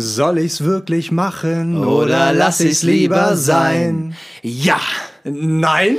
Soll ich's wirklich machen Oder lass ich's lieber sein? Ja. Nein?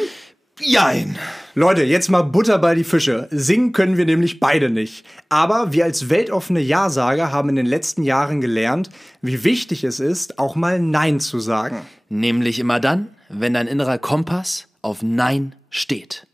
Jein. Leute, jetzt mal Butter bei die Fische. Singen können wir nämlich beide nicht. Aber wir als weltoffene Ja-Sager haben in den letzten Jahren gelernt, wie wichtig es ist, auch mal Nein zu sagen. Nämlich immer dann, wenn dein innerer Kompass auf Nein steht.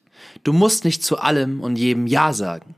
Du musst nicht zu allem und jedem Ja sagen.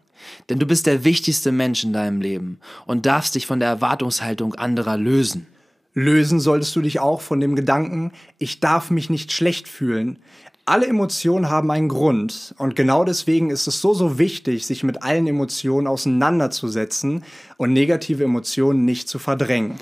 Denn du bist der wichtigste Mensch in deinem Leben und darfst dich von der Erwartungshaltung anderer lösen. Lösen solltest du dich auch von dem Gedanken, ich darf mich nicht schlecht fühlen. Alle Emotionen haben einen Grund und genau deswegen ist es so, so wichtig, sich mit allen Emotionen auseinanderzusetzen und negative Emotionen nicht zu verdrängen.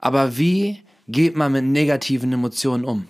Aber wie geht man mit negativen Emotionen um?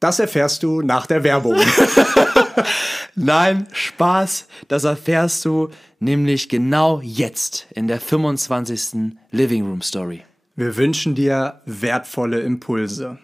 Das erfährst du nach der Werbung. Nein, Spaß, das erfährst du nämlich genau jetzt in der 25. Living Room Story. Wir wünschen dir wertvolle Impulse.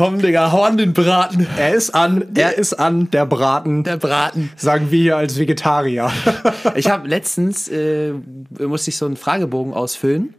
Komm, Digga, hau an den Braten. Er ist an, er ist an, der Braten, Der Braten. sagen wir hier als Vegetarier. Ich habe letztens, äh, musste ich so einen Fragebogen ausfüllen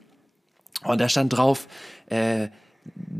und da stand drauf, äh,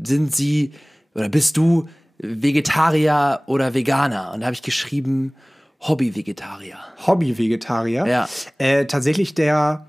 sind Sie oder bist du Vegetarier oder Veganer? Und da habe ich geschrieben, Hobby-Vegetarier. Hobby-Vegetarier. Ja. Äh, tatsächlich der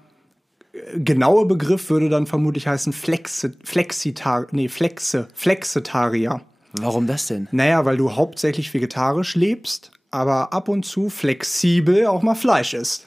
genaue Begriff würde dann vermutlich heißen Flexe, Flexitar, nee, Flexe, Flexitarier. Warum das denn? Naja, weil du hauptsächlich vegetarisch lebst, aber ab und zu flexibel auch mal Fleisch isst.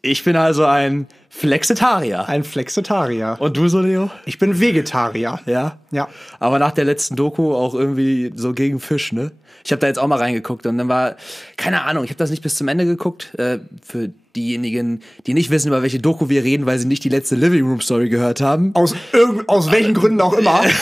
Ich bin also ein Flexitarier. Ein Flexitarier. Und du so, Leo? Ich bin Vegetarier. Ja? Ja. Aber nach der letzten Doku auch irgendwie so gegen Fisch, ne? Ich habe da jetzt auch mal reingeguckt und dann war, keine Ahnung, ich habe das nicht bis zum Ende geguckt. Äh, für diejenigen, die nicht wissen, über welche Doku wir reden, weil sie nicht die letzte Living Room Story gehört haben. Aus, irgend- aus welchen Gründen auch immer.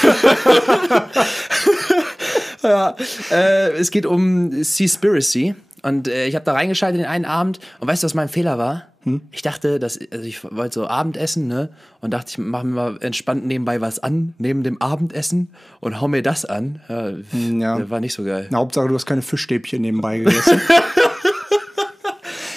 Ja, äh, es geht um Seaspiracy. Und äh, ich habe da reingeschaltet in einen Abend. Und weißt du, was mein Fehler war? Ich dachte, dass, also ich wollte so Abendessen, ne? Und dachte, ich mache mir mal entspannt nebenbei was an, neben dem Abendessen und hau mir das an. Ja, ja. War nicht so geil. Na, Hauptsache, du hast keine Fischstäbchen nebenbei gegessen.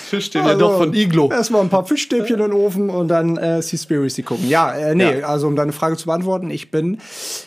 Fischstäbchen ja, doch von Iglo. Erstmal ein paar Fischstäbchen in den Ofen und dann äh, Seaspiracy gucken. Ja, äh, nee, Ja. also um deine Frage zu beantworten, ich bin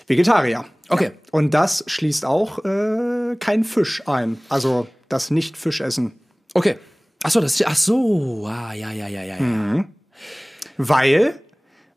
Vegetarier. Okay. Und das schließt auch äh, kein Fisch ein. Also das Nicht-Fischessen. Okay. Ach so, das ist, ach so. Ah, ja, ja, ja, ja, ja. Weil,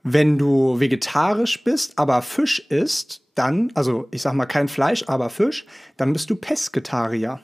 wenn du vegetarisch bist, aber Fisch isst, dann, also ich sag mal kein Fleisch, aber Fisch, dann bist du Pesketarier.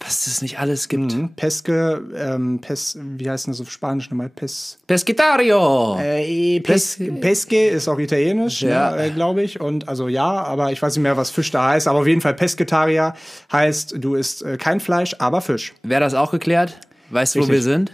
Was es nicht alles gibt. Hm, Peske, ähm, Pes, wie heißt das auf Spanisch nochmal? Pes, Pescetario. äh, Pes, Pesce ist auch italienisch, Ja. ne, äh, glaube ich. Und also ja, aber ich weiß nicht mehr, was Fisch da heißt. Aber auf jeden Fall Pesketarier heißt, du isst äh, kein Fleisch, aber Fisch. Wäre das auch geklärt? Weißt du, wo wir sind?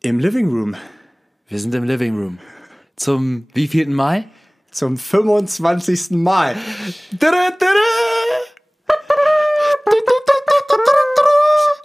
Im Living Room Wir sind im Living Room. Zum wievielten Mal? zum 25. Mal.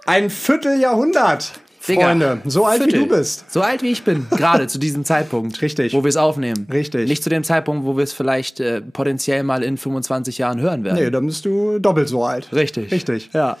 Ein Vierteljahrhundert, Digga, Freunde. So alt Viertel. wie du bist. So alt wie ich bin, gerade zu diesem Zeitpunkt. Richtig. Wo wir es aufnehmen. Richtig. Nicht zu dem Zeitpunkt, wo wir es vielleicht äh, potenziell mal in 25 Jahren hören werden. Nee, dann bist du doppelt so alt. Richtig. Richtig. Ja.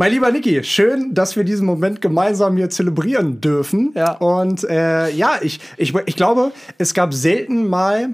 Mein lieber Niki, schön, dass wir diesen Moment gemeinsam hier zelebrieren dürfen. Ja. Und äh, ja, ich, ich, ich glaube, es gab selten mal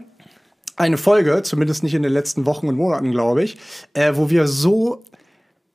eine Folge, zumindest nicht in den letzten Wochen und Monaten, glaube ich, äh, wo wir so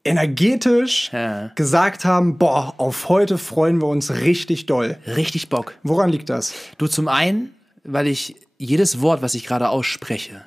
energetisch Ja. gesagt haben, boah, auf heute freuen wir uns richtig doll. Richtig Bock. Woran liegt das? Du zum einen, weil ich jedes Wort, was ich gerade ausspreche,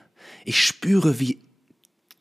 ich spüre, wie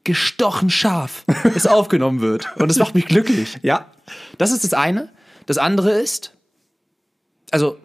gestochen scharf es aufgenommen wird. Und es macht mich glücklich. Ja, Das ist das eine. Das andere ist, also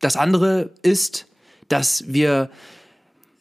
das andere ist, dass wir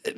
äh,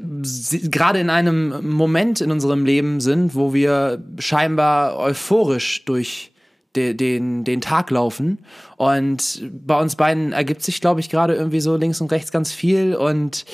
gerade in einem Moment in unserem Leben sind, wo wir scheinbar euphorisch durch de, den, den Tag laufen. Und bei uns beiden ergibt sich, glaube ich, gerade irgendwie so links und rechts ganz viel. Und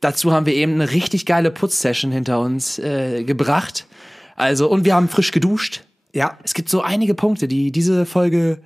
dazu haben wir eben eine richtig geile Putzsession hinter uns äh, gebracht. Also, und wir haben frisch geduscht. ja. Es gibt so einige Punkte, die diese Folge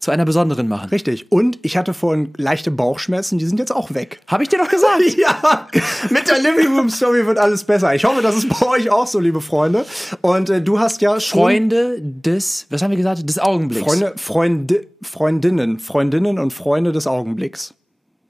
zu einer besonderen machen. Richtig. Und ich hatte vorhin leichte Bauchschmerzen, die sind jetzt auch weg. Habe ich dir doch gesagt. ja, mit der Living Room Story wird alles besser. Ich hoffe, das ist bei euch auch so, liebe Freunde. Und äh, du hast ja schon Freunde des, was haben wir gesagt, des Augenblicks. Freunde, Freunde, Freundinnen, Freundinnen und Freunde des Augenblicks.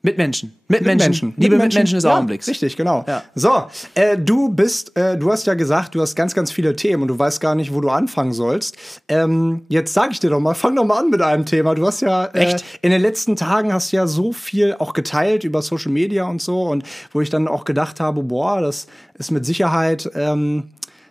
Mitmenschen. Mitmenschen. Liebe Mitmenschen, des ja, Augenblicks. Richtig, genau. Ja. So, äh, du bist, äh, du hast ja gesagt, du hast ganz, ganz viele Themen und du weißt gar nicht, wo du anfangen sollst. Ähm, jetzt sage ich dir doch mal, fang doch mal an mit einem Thema. Du hast ja äh, Echt? in den letzten Tagen hast ja so viel auch geteilt über Social Media und so und wo ich dann auch gedacht habe, boah, das ist mit Sicherheit ähm,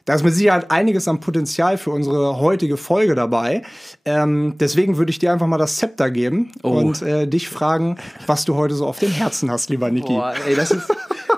da ist mit Sicherheit einiges am Potenzial für unsere heutige Folge dabei. Ähm, deswegen würde ich dir einfach mal das Zepter geben Oh. und äh, dich fragen, was du heute so auf dem Herzen hast, lieber Niki. Boah, ey, das ist,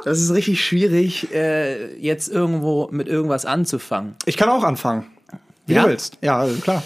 das ist richtig schwierig, äh, jetzt irgendwo mit irgendwas anzufangen. Ich kann auch anfangen. Wie Ja? du willst. Ja, klar.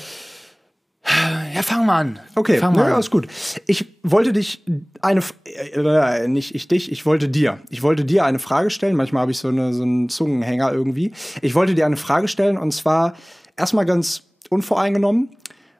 Ja, fang mal an. Okay, fang mal ja, an. ist gut. Ich wollte dich eine, F- äh, nicht ich dich, ich wollte dir. Ich wollte dir eine Frage stellen. Manchmal habe ich so, eine, so einen Zungenhänger irgendwie. Ich wollte dir eine Frage stellen und zwar erstmal ganz unvoreingenommen.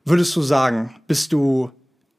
Würdest du sagen, bist du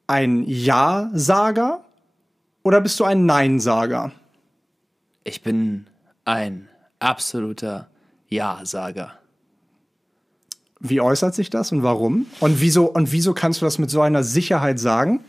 ein Ja-Sager oder bist du ein Nein-Sager? Ich bin ein absoluter Ja-Sager. Wie äußert sich das und warum? Und wieso, und wieso kannst du das mit so einer Sicherheit sagen?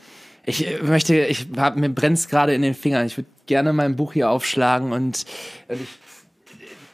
Ich äh, möchte, ich hab, mir brennt gerade in den Fingern. Ich würde gerne mein Buch hier aufschlagen und, und ich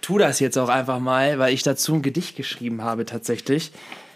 tue das jetzt auch einfach mal, weil ich dazu ein Gedicht geschrieben habe tatsächlich.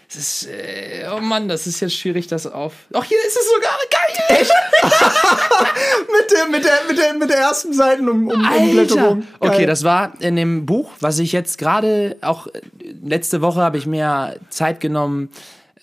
Es ist, äh, oh Mann, das ist jetzt schwierig, das auf. Ach, hier ist es sogar geil! Echt? Mit der, mit der, mit der, mit der ersten Seiten um, um, Umblätterung. Okay, das war in dem Buch, was ich jetzt gerade auch äh, letzte Woche habe ich mir Zeit genommen,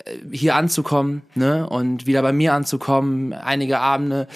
äh, hier anzukommen, ne, und wieder bei mir anzukommen, einige Abende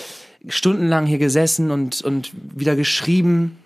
stundenlang hier gesessen und und wieder geschrieben,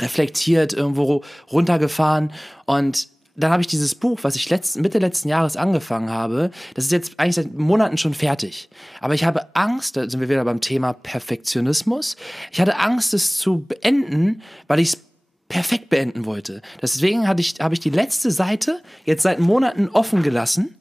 reflektiert, irgendwo runtergefahren und dann habe ich dieses Buch, was ich letzt, Mitte letzten Jahres angefangen habe, das ist jetzt eigentlich seit Monaten schon fertig. Aber ich habe Angst, da sind wir wieder beim Thema Perfektionismus. Ich hatte Angst, es zu beenden, weil ich es perfekt beenden wollte. Deswegen hatte ich, habe ich die letzte Seite jetzt seit Monaten offen gelassen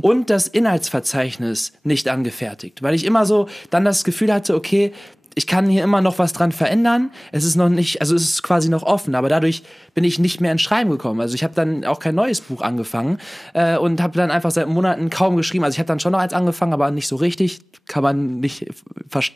und das Inhaltsverzeichnis nicht angefertigt, weil ich immer so dann das Gefühl hatte, okay, ich kann hier immer noch was dran verändern. Es ist noch nicht, also es ist quasi noch offen, aber dadurch bin ich nicht mehr ins Schreiben gekommen. Also ich habe dann auch kein neues Buch angefangen äh, und habe dann einfach seit Monaten kaum geschrieben. Also ich habe dann schon noch eins angefangen, aber nicht so richtig. Kann man nicht,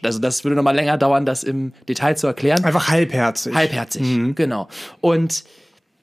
also das würde noch mal länger dauern, das im Detail zu erklären. Einfach halbherzig. Halbherzig, genau. Und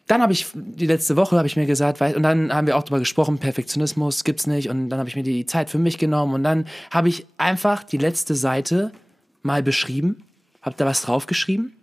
dann habe ich die letzte Woche habe ich mir gesagt, und dann haben wir auch darüber gesprochen, Perfektionismus gibt's nicht und dann habe ich mir die Zeit für mich genommen und dann habe ich einfach die letzte Seite mal beschrieben, habe da was draufgeschrieben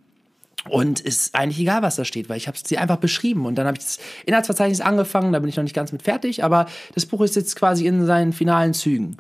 und ist eigentlich egal, was da steht, weil ich habe sie einfach beschrieben und dann habe ich das Inhaltsverzeichnis angefangen, da bin ich noch nicht ganz mit fertig, aber das Buch ist jetzt quasi in seinen finalen Zügen.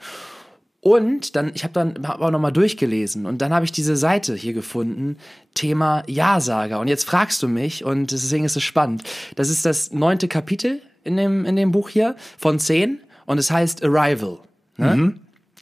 Und dann, ich habe dann hab auch noch mal durchgelesen und dann habe ich diese Seite hier gefunden, Thema Ja-Sager. Und jetzt fragst du mich und deswegen ist es spannend. Das ist das neunte Kapitel in dem, in dem Buch hier von zehn und es heißt Arrival. Ne?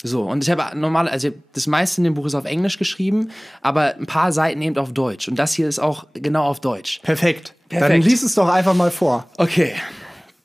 So, und ich habe normal, also das meiste in dem Buch ist auf Englisch geschrieben, aber ein paar Seiten eben auf Deutsch. Und das hier ist auch genau auf Deutsch. Perfekt. Dann Perfekt. lies es doch einfach mal vor. Okay.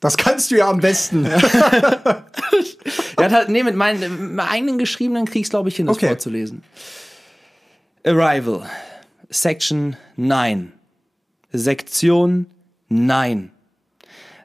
Das kannst du ja am besten. Halt, nee, mit meinen, mit eigenen geschriebenen krieg's, glaube ich, hin, das Okay. vorzulesen. Arrival. Section 9. Sektion Nein.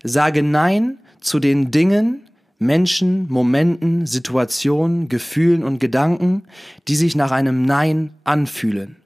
Sage Nein zu den Dingen, Menschen, Momenten, Situationen, Gefühlen und Gedanken, die sich nach einem Nein anfühlen.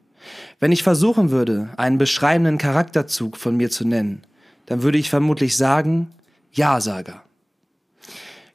Wenn ich versuchen würde, einen beschreibenden Charakterzug von mir zu nennen, dann würde ich vermutlich sagen, Ja-Sager.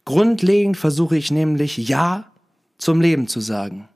Grundlegend versuche ich nämlich Ja zum Leben zu sagen.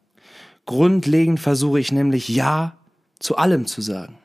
Grundlegend versuche ich nämlich Ja zu allem zu sagen.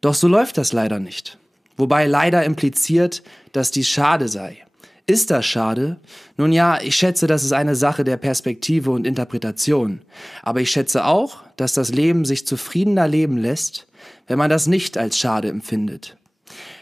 Doch so läuft das leider nicht. Wobei leider impliziert, dass dies schade sei. Ist das schade? Nun ja, ich schätze, das ist eine Sache der Perspektive und Interpretation. Aber ich schätze auch, dass das Leben sich zufriedener leben lässt, wenn man das nicht als schade empfindet.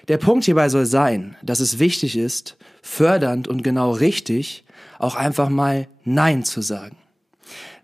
Der Punkt hierbei soll sein, dass es wichtig ist, fördernd und genau richtig auch einfach mal Nein zu sagen.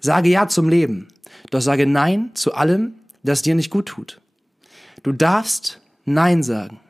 Sage Ja zum Leben, doch sage Nein zu allem, das dir nicht gut tut. Du darfst Nein sagen.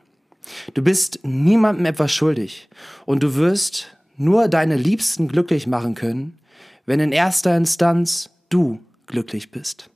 Du bist niemandem etwas schuldig und du wirst nur deine Liebsten glücklich machen können, wenn in erster Instanz du glücklich bist.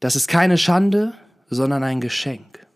Das ist keine Schande, sondern ein Geschenk.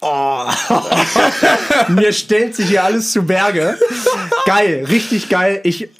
Oh. Mir stellt sich hier alles zu Berge. Geil, richtig geil. Ich,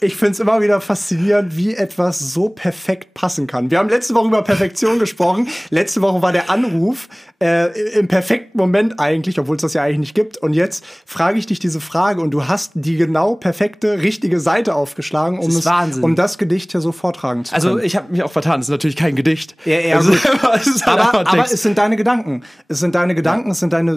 ich finde es immer wieder faszinierend, wie etwas so perfekt passen kann. Wir haben letzte Woche über Perfektion gesprochen. Letzte Woche war der Anruf äh, im perfekten Moment eigentlich, obwohl es das ja eigentlich nicht gibt. Und jetzt frage ich dich diese Frage und du hast die genau perfekte, richtige Seite aufgeschlagen, um, das, es, um das Gedicht hier so vortragen zu Also können. ich habe mich auch vertan. Das ist natürlich kein Gedicht. Ja, ja, also, es ist halt aber, aber es sind deine Gedanken. Es sind deine Gedanken, es sind deine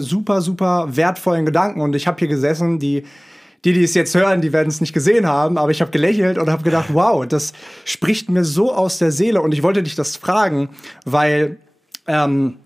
super, super wertvollen Gedanken. Und ich habe hier gesessen, die, die, die es jetzt hören, die werden es nicht gesehen haben, aber ich habe gelächelt und habe gedacht, wow, das spricht mir so aus der Seele. Und ich wollte dich das fragen, weil ähm,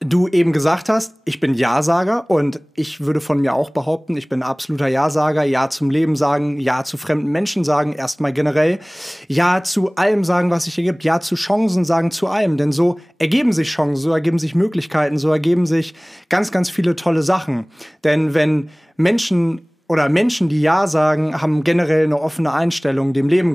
du eben gesagt hast, ich bin Ja-Sager und ich würde von mir auch behaupten, ich bin absoluter Ja-Sager. Ja zum Leben sagen, Ja zu fremden Menschen sagen, erstmal generell. Ja zu allem sagen, was sich ergibt. Ja zu Chancen sagen, zu allem. Denn so ergeben sich Chancen, so ergeben sich Möglichkeiten, so ergeben sich ganz, ganz viele tolle Sachen. Denn wenn Menschen oder Menschen, die Ja sagen, haben generell eine offene Einstellung dem Leben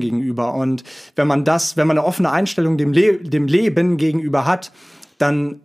gegenüber. Und wenn man das, wenn man eine offene Einstellung dem, Le dem Leben gegenüber hat, dann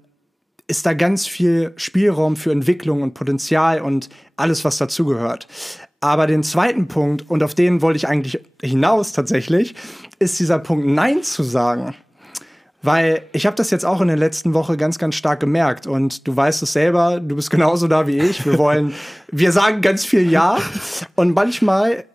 ist da ganz viel Spielraum für Entwicklung und Potenzial und alles, was dazugehört. Aber den zweiten Punkt, und auf den wollte ich eigentlich hinaus tatsächlich, ist dieser Punkt Nein zu sagen. Weil ich habe das jetzt auch in der letzten Woche ganz, ganz stark gemerkt. Und du weißt es selber, du bist genauso da wie ich. Wir wollen, wir sagen ganz viel Ja. Und manchmal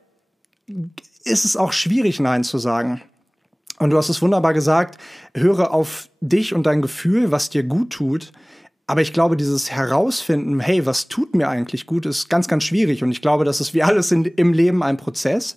ist es auch schwierig, Nein zu sagen. Und du hast es wunderbar gesagt, höre auf dich und dein Gefühl, was dir gut tut. Aber ich glaube, dieses Herausfinden, hey, was tut mir eigentlich gut, ist ganz, ganz schwierig. Und ich glaube, das ist wie alles in, im Leben ein Prozess.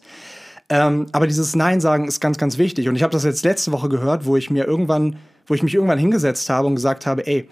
Ähm, aber dieses Nein sagen ist ganz, ganz wichtig. Und ich habe das jetzt letzte Woche gehört, wo ich mir irgendwann, wo ich mich irgendwann hingesetzt habe und gesagt habe, ey,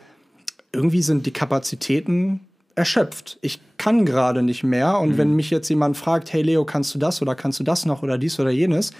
irgendwie sind die Kapazitäten erschöpft. Ich kann gerade nicht mehr. Und wenn mich jetzt jemand fragt, hey Leo, kannst du das oder kannst du das noch oder dies oder jenes?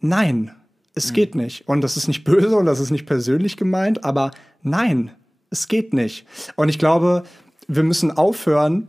Nein, es geht nicht. Und das ist nicht böse und das ist nicht persönlich gemeint, aber nein, es geht nicht. Und ich glaube, wir müssen aufhören,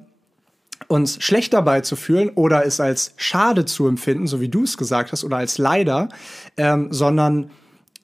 uns schlecht dabei zu fühlen oder es als schade zu empfinden, so wie du es gesagt hast, oder als leider, ähm, sondern,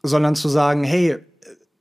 sondern zu sagen, hey,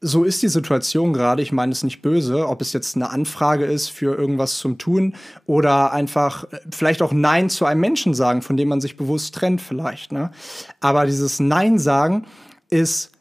so ist die Situation gerade. Ich meine es nicht böse, ob es jetzt eine Anfrage ist für irgendwas zum Tun oder einfach äh, vielleicht auch Nein zu einem Menschen sagen, von dem man sich bewusst trennt vielleicht. Ne? Aber dieses Nein sagen ist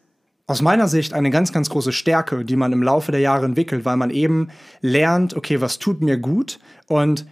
aus meiner Sicht eine ganz, ganz große Stärke, die man im Laufe der Jahre entwickelt, weil man eben lernt, okay, was tut mir gut und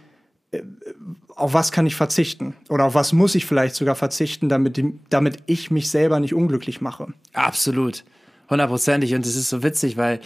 auf was kann ich verzichten? Oder auf was muss ich vielleicht sogar verzichten, damit, damit ich mich selber nicht unglücklich mache? Absolut. Hundertprozentig. Und es ist so witzig, weil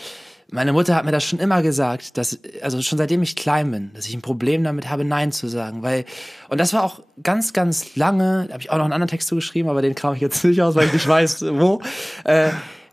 meine Mutter hat mir das schon immer gesagt, dass, also schon seitdem ich klein bin, dass ich ein Problem damit habe, Nein zu sagen. Weil, und das war auch ganz, ganz lange, da habe ich auch noch einen anderen Text zugeschrieben, aber den kram ich jetzt nicht aus, weil ich nicht weiß, wo. Äh,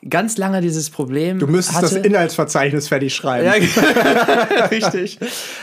ganz lange dieses Problem. Du müsstest hatte, das Inhaltsverzeichnis fertig schreiben. Ja, richtig.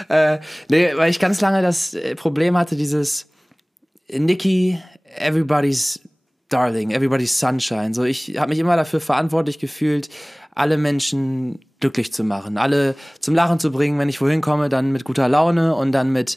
äh, nee, weil ich ganz lange das äh, Problem hatte, dieses Nikki, everybody's darling, everybody's sunshine. So, ich habe mich immer dafür verantwortlich gefühlt, alle Menschen glücklich zu machen, alle zum Lachen zu bringen, wenn ich wohin komme, dann mit guter Laune und dann mit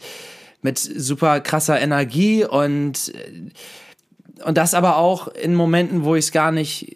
mit super krasser Energie und und das aber auch in Momenten, wo ich es gar nicht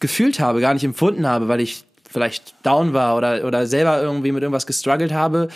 gefühlt habe, gar nicht empfunden habe, weil ich vielleicht down war oder, oder selber irgendwie mit irgendwas gestruggelt habe.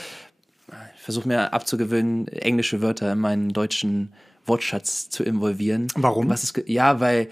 Ich versuche mir abzugewöhnen, englische Wörter in meinen deutschen Wortschatz zu involvieren. Warum? Was ist, ja, weil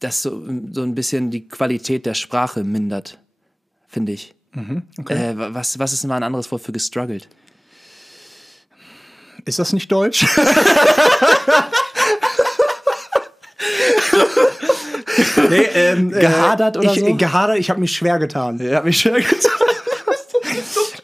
das so, so ein bisschen die Qualität der Sprache mindert, finde ich. okay. Äh, was, was ist mal ein anderes Wort für gestruggelt? Ist das nicht Deutsch? nee, ähm, Gehadert äh, oder ich, so? Gehadert, ich habe mich schwer getan. Ja, hat mich schwer getan.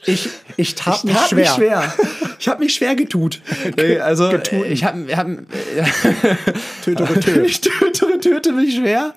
Ich, ich tat mich tat schwer. mich schwer. Ich habe mich schwer getut. Nee, also Getun. ich habe hab, Tötere, tö. ich töte, töte mich schwer.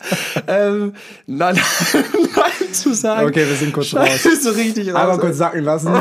ähm, nein, nein zu sagen. Okay, wir sind kurz Scheiße, raus. so richtig raus. Einmal kurz sacken lassen.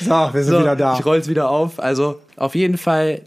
So, wir sind So, wieder da. Ich roll's wieder auf. Also auf jeden Fall,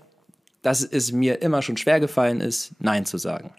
dass es mir immer schon schwer gefallen ist, Nein zu sagen.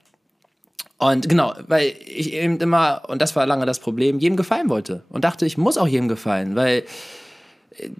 Und genau, weil ich eben immer, und das war lange das Problem, jedem gefallen wollte. Und dachte, ich muss auch jedem gefallen, weil äh,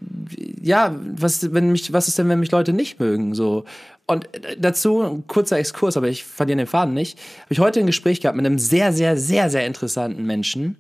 ja, was, wenn mich, was ist denn, wenn mich Leute nicht mögen? So. Und dazu, ein kurzer Exkurs, aber ich verliere den Faden nicht, habe ich heute ein Gespräch gehabt mit einem sehr, sehr, sehr, sehr interessanten Menschen,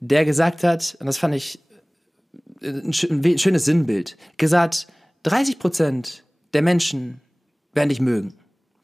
der gesagt hat, und das fand ich ein schönes Sinnbild, gesagt, 30 Prozent der Menschen werden dich mögen.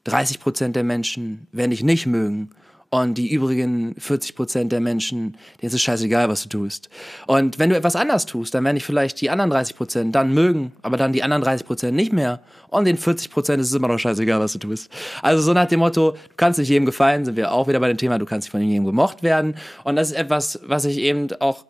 30 Prozent der Menschen werden dich nicht mögen. Und die übrigen 40 Prozent der Menschen, denen ist es scheißegal, was du tust. Und wenn du etwas anders tust, dann werden dich vielleicht die anderen 30 Prozent dann mögen, aber dann die anderen 30 Prozent nicht mehr. Und den 40 Prozent ist es immer noch scheißegal, was du tust. Also so nach dem Motto, du kannst nicht jedem gefallen, sind wir auch wieder bei dem Thema, du kannst nicht von jedem gemocht werden. Und das ist etwas, was ich eben auch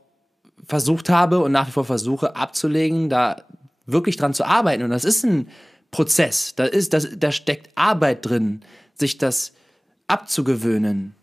versucht habe und nach wie vor versuche abzulegen, da wirklich dran zu arbeiten. Und das ist ein Prozess. Da, ist, das, da steckt Arbeit drin, sich das abzugewöhnen,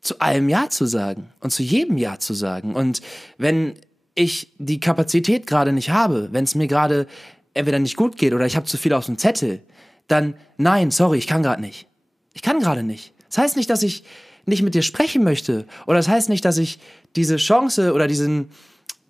zu allem Ja zu sagen und zu jedem Ja zu sagen. Und wenn ich die Kapazität gerade nicht habe, wenn es mir gerade entweder nicht gut geht oder ich habe zu viel auf dem Zettel, dann nein, sorry, ich kann gerade nicht. Ich kann gerade nicht. Das heißt nicht, dass ich nicht mit dir sprechen möchte. Oder das heißt nicht, dass ich diese Chance oder diesen,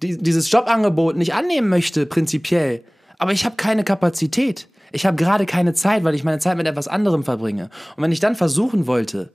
die, dieses Jobangebot nicht annehmen möchte, prinzipiell. Aber ich habe keine Kapazität. Ich habe gerade keine Zeit, weil ich meine Zeit mit etwas anderem verbringe. Und wenn ich dann versuchen wollte,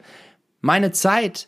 meine Zeit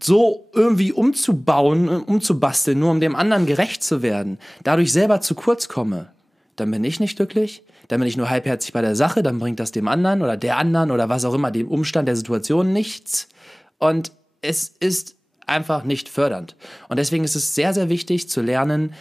so irgendwie umzubauen, umzubasteln, nur um dem anderen gerecht zu werden, dadurch selber zu kurz komme, dann bin ich nicht glücklich, dann bin ich nur halbherzig bei der Sache, dann bringt das dem anderen oder der anderen oder was auch immer, dem Umstand der Situation nichts. Und es ist einfach nicht fördernd. Und deswegen ist es sehr, sehr wichtig zu lernen,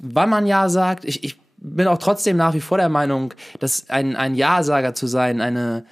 wann man Ja sagt. Ich, ich bin auch trotzdem nach wie vor der Meinung, dass ein, ein Ja-Sager zu sein eine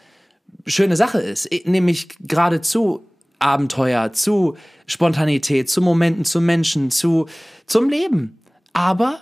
schöne Sache ist. Nämlich geradezu Abenteuer, zu Spontanität, zu Momenten, zu Menschen, zu, zum Leben. Aber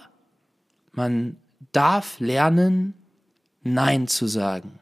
man darf lernen, Nein zu sagen.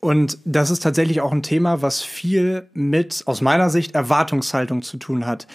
Und das ist tatsächlich auch ein Thema, was viel mit, aus meiner Sicht, Erwartungshaltung zu tun hat.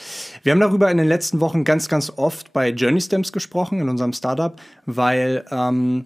Wir haben darüber in den letzten Wochen ganz, ganz oft bei Journey Stamps gesprochen, in unserem Startup, weil ähm,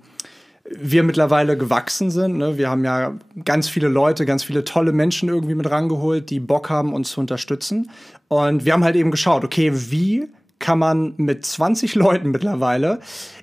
wir mittlerweile gewachsen sind. Ne? Wir haben ja ganz viele Leute, ganz viele tolle Menschen irgendwie mit rangeholt, die Bock haben, uns zu unterstützen. Und wir haben halt eben geschaut, okay, wie kann man mit 20 Leuten mittlerweile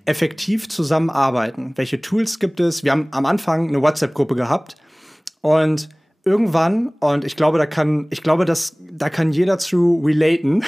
effektiv zusammenarbeiten? Welche Tools gibt es? Wir haben am Anfang eine WhatsApp-Gruppe gehabt und irgendwann, und ich glaube, da kann, ich glaube, dass, da kann jeder zu relaten,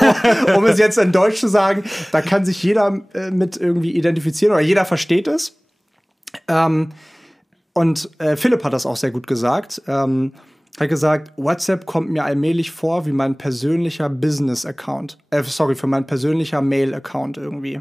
um es jetzt in Deutsch zu sagen, da kann sich jeder äh, mit irgendwie identifizieren oder jeder versteht es. Ähm, und äh, Philipp hat das auch sehr gut gesagt. Ähm, hat gesagt, WhatsApp kommt mir allmählich vor wie mein persönlicher Business-Account. Äh, sorry, für mein persönlicher Mail-Account irgendwie.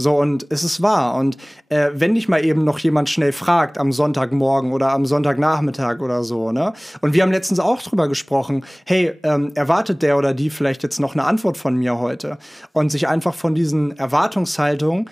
So, und es ist wahr. Und äh, wenn dich mal eben noch jemand schnell fragt am Sonntagmorgen oder am Sonntagnachmittag oder so, ne? Und wir haben letztens auch drüber gesprochen, hey, ähm, erwartet der oder die vielleicht jetzt noch eine Antwort von mir heute? Und sich einfach von diesen Erwartungshaltungen,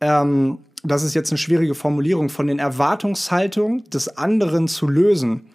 ähm, das ist jetzt eine schwierige Formulierung, von den Erwartungshaltungen des anderen zu lösen.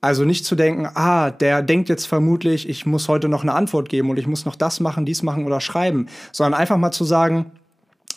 Also nicht zu denken, ah, der denkt jetzt vermutlich, ich muss heute noch eine Antwort geben und ich muss noch das machen, dies machen oder schreiben, sondern einfach mal zu sagen,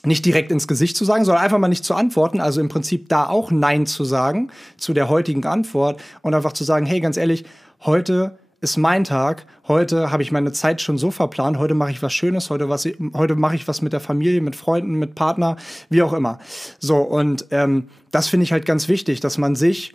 nicht direkt ins Gesicht zu sagen, sondern einfach mal nicht zu antworten, also im Prinzip da auch Nein zu sagen zu der heutigen Antwort und einfach zu sagen, hey, ganz ehrlich, heute ist mein Tag, heute habe ich meine Zeit schon so verplant, heute mache ich was Schönes, heute, was, heute mache ich was mit der Familie, mit Freunden, mit Partner, wie auch immer. So, und ähm, das finde ich halt ganz wichtig, dass man sich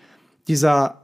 dieser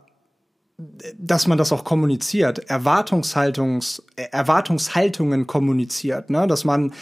dass man das auch kommuniziert, Erwartungshaltungs, Erwartungshaltungen kommuniziert, ne? dass man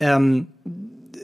ähm,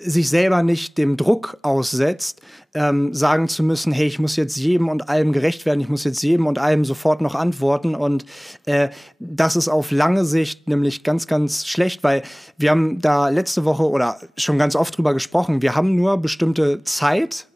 sich selber nicht dem Druck aussetzt, ähm, sagen zu müssen, hey, ich muss jetzt jedem und allem gerecht werden, ich muss jetzt jedem und allem sofort noch antworten. Und äh, das ist auf lange Sicht nämlich ganz, ganz schlecht, weil wir haben da letzte Woche oder schon ganz oft drüber gesprochen, wir haben nur bestimmte Zeit,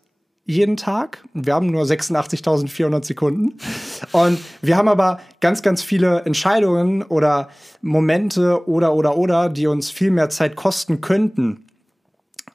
jeden Tag. Wir haben nur 86.400 Sekunden. Und wir haben aber ganz, ganz viele Entscheidungen oder Momente oder, oder, oder, die uns viel mehr Zeit kosten könnten.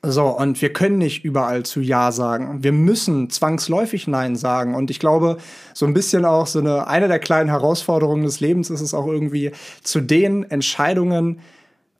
So, und wir können nicht überall zu Ja sagen. Wir müssen zwangsläufig Nein sagen. Und ich glaube, so ein bisschen auch so eine, eine der kleinen Herausforderungen des Lebens ist es auch irgendwie, zu den Entscheidungen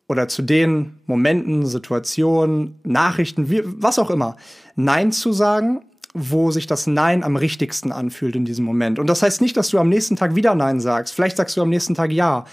oder zu den Momenten, Situationen, Nachrichten, wie, was auch immer, Nein zu sagen, wo sich das Nein am richtigsten anfühlt in diesem Moment. Und das heißt nicht, dass du am nächsten Tag wieder Nein sagst. Vielleicht sagst du am nächsten Tag Ja.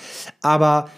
Aber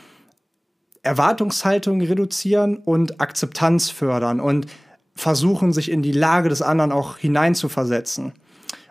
Erwartungshaltung reduzieren und Akzeptanz fördern und versuchen, sich in die Lage des anderen auch hineinzuversetzen.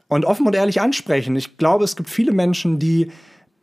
Und offen und ehrlich ansprechen. Ich glaube, es gibt viele Menschen, die,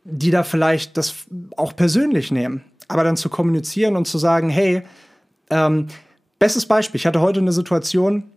die da vielleicht das auch persönlich nehmen. Aber dann zu kommunizieren und zu sagen, hey, ähm, bestes Beispiel, ich hatte heute eine Situation,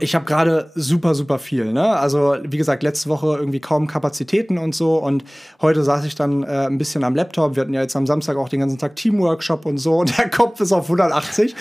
ich habe gerade super, super viel. Ne? Also, wie gesagt, letzte Woche irgendwie kaum Kapazitäten und so. Und heute saß ich dann äh, ein bisschen am Laptop. Wir hatten ja jetzt am Samstag auch den ganzen Tag Teamworkshop und so. Und der Kopf ist auf 180.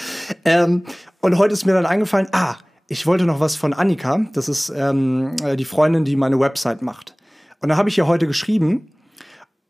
ähm, und heute ist mir dann eingefallen, ah, ich wollte noch was von Annika. Das ist ähm, äh, die Freundin, die meine Website macht. Und da habe ich ihr heute geschrieben.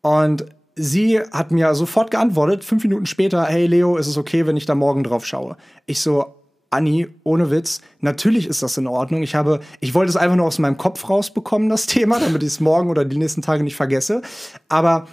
Und sie hat mir sofort geantwortet, fünf Minuten später, hey Leo, ist es okay, wenn ich da morgen drauf schaue? Ich so, Anni, ohne Witz, natürlich ist das in Ordnung. Ich habe, ich wollte es einfach nur aus meinem Kopf rausbekommen, das Thema, damit ich es morgen oder die nächsten Tage nicht vergesse. Aber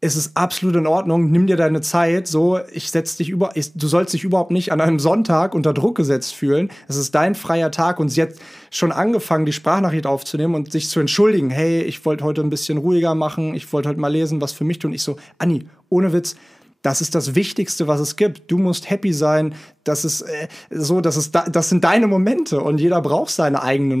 es ist absolut in Ordnung. Nimm dir deine Zeit. So, ich setz dich über, ich, du sollst dich überhaupt nicht an einem Sonntag unter Druck gesetzt fühlen. Es ist dein freier Tag und sie hat schon angefangen, die Sprachnachricht aufzunehmen und sich zu entschuldigen. Hey, ich wollte heute ein bisschen ruhiger machen. Ich wollte heute mal lesen, was für mich tun. Ich so, Anni, ohne Witz, das ist das Wichtigste, was es gibt. Du musst happy sein. Das ist äh, so, das ist da, das sind deine Momente und jeder braucht seine eigenen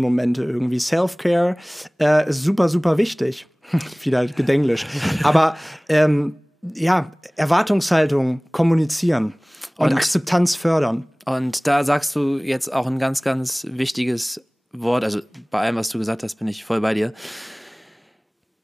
Momente irgendwie. Self-Care äh, ist super, super wichtig. Wieder Gedenglisch. Aber ähm, ja, Erwartungshaltung kommunizieren und, und Akzeptanz fördern. Und da sagst du jetzt auch ein ganz, ganz wichtiges Wort. Also bei allem, was du gesagt hast, bin ich voll bei dir.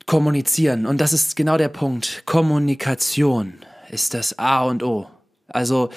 Kommunizieren. Und das ist genau der Punkt. Kommunikation ist das A und O. Also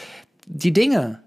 die Dinge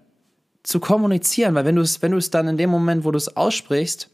zu kommunizieren, weil wenn du es, wenn du es dann in dem Moment, wo du es aussprichst,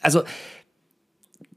also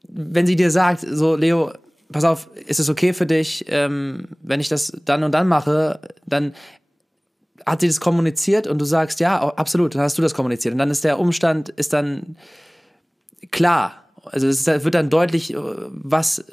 wenn sie dir sagt, so Leo, pass auf, ist es okay für dich, ähm, wenn ich das dann und dann mache, dann hat sie das kommuniziert und du sagst, ja, absolut, dann hast du das kommuniziert. Und dann ist der Umstand, ist dann klar. Also es wird dann deutlich, äh, was.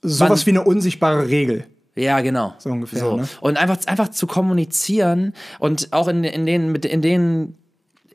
Sowas wie eine unsichtbare Regel. Ja, genau. So ungefähr. So. Ne? Und einfach, einfach zu kommunizieren und auch in, in, den, in, den,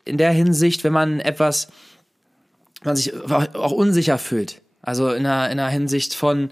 in der Hinsicht, wenn man etwas, man sich auch unsicher fühlt. Also in einer, in einer Hinsicht von,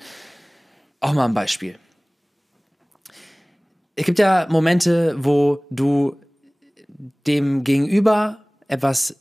auch mal ein Beispiel. Es gibt ja Momente, wo du dem Gegenüber etwas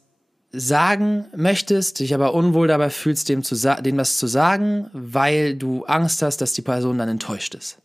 sagen möchtest, dich aber unwohl dabei fühlst, dem, zu dem was zu sagen, weil du Angst hast, dass die Person dann enttäuscht ist.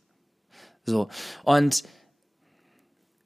So. Und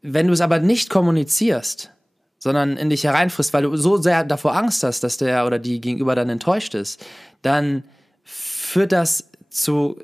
wenn du es aber nicht kommunizierst, sondern in dich hereinfrisst, weil du so sehr davor Angst hast, dass der oder die gegenüber dann enttäuscht ist, dann führt das zu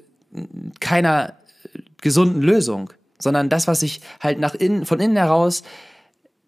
keiner gesunden Lösung, sondern das, was sich halt nach innen, von innen heraus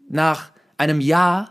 nach einem Ja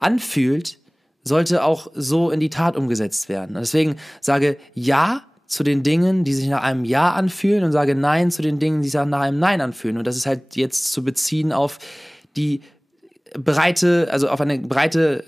anfühlt, sollte auch so in die Tat umgesetzt werden. Und deswegen sage Ja zu den Dingen, die sich nach einem Ja anfühlen und sage Nein zu den Dingen, die sich nach einem Nein anfühlen. Und das ist halt jetzt zu beziehen auf die breite, also auf eine breite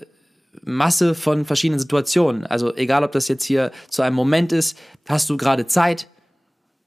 Masse von verschiedenen Situationen. Also egal, ob das jetzt hier zu einem Moment ist, hast du gerade Zeit?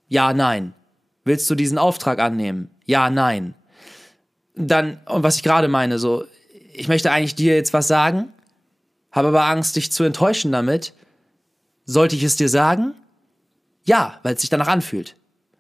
Ja, nein. Willst du diesen Auftrag annehmen? Ja, nein. Dann, und was ich gerade meine, so, ich möchte eigentlich dir jetzt was sagen, habe aber Angst, dich zu enttäuschen damit. Sollte ich es dir sagen? Ja, weil es sich danach anfühlt.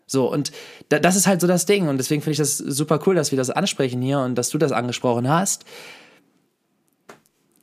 So, und da, das ist halt so das Ding. Und deswegen finde ich das super cool, dass wir das ansprechen hier und dass du das angesprochen hast.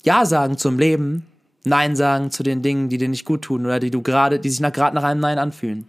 Ja sagen zum Leben, Nein sagen zu den Dingen, die dir nicht gut tun oder die du gerade, die sich gerade nach einem Nein anfühlen.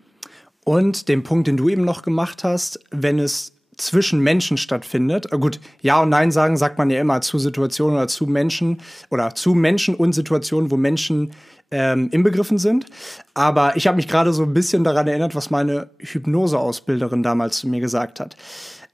Und den Punkt, den du eben noch gemacht hast, wenn es zwischen Menschen stattfindet. Äh, gut, Ja und Nein sagen sagt man ja immer zu Situationen oder zu Menschen oder zu Menschen und Situationen, wo Menschen ähm, inbegriffen sind. Aber ich habe mich gerade so ein bisschen daran erinnert, was meine Hypnoseausbilderin damals zu mir gesagt hat.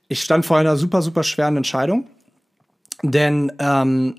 Ich stand vor einer super, super schweren Entscheidung, denn ähm,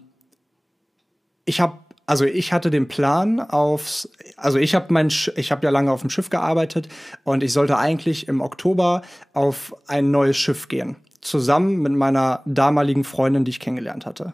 ich habe also ich hatte den Plan aufs, also ich habe mein, ich habe ja lange auf dem Schiff gearbeitet und ich sollte eigentlich im Oktober auf ein neues Schiff gehen, zusammen mit meiner damaligen Freundin, die ich kennengelernt hatte.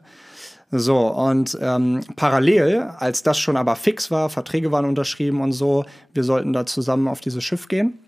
So, und ähm, parallel, als das schon aber fix war, Verträge waren unterschrieben und so, wir sollten da zusammen auf dieses Schiff gehen,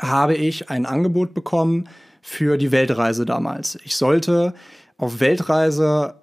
habe ich ein Angebot bekommen für die Weltreise damals. Ich sollte auf Weltreise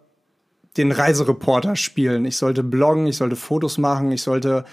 den Reisereporter spielen. Ich sollte bloggen, ich sollte Fotos machen, ich sollte.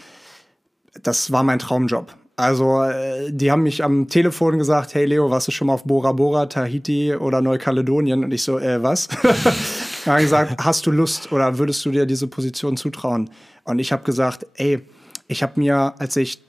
Das war mein Traumjob. Also, äh, die haben mich am Telefon gesagt, hey Leo, warst du schon mal auf Bora Bora, Tahiti oder Neukaledonien? Und ich so, äh, was? haben gesagt, hast du Lust oder würdest du dir diese Position zutrauen? Und ich habe gesagt, ey, ich habe mir, als ich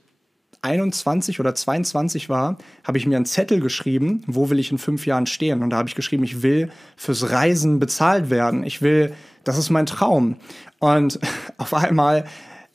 21 oder 22 war, habe ich mir einen Zettel geschrieben, wo will ich in fünf Jahren stehen. Und da habe ich geschrieben, ich will fürs Reisen bezahlt werden. Ich will, das ist mein Traum. Und auf einmal,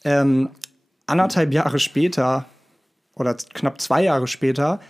ähm, anderthalb Jahre später oder knapp zwei Jahre später,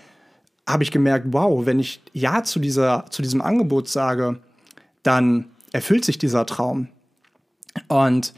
habe ich gemerkt, wow, wenn ich Ja zu, dieser, zu diesem Angebot sage, dann erfüllt sich dieser Traum. Und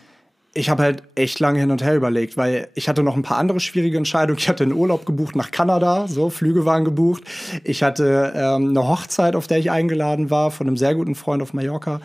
ich habe halt echt lange hin und her überlegt, weil ich hatte noch ein paar andere schwierige Entscheidungen. Ich hatte einen Urlaub gebucht nach Kanada, so Flüge waren gebucht. Ich hatte ähm, eine Hochzeit, auf der ich eingeladen war, von einem sehr guten Freund auf Mallorca.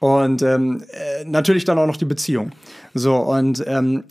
Und ähm, äh, natürlich dann auch noch die Beziehung. So, und ähm,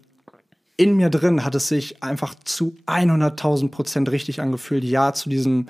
in mir drin hat es sich einfach zu 100.000 Prozent richtig angefühlt, Ja zu diesem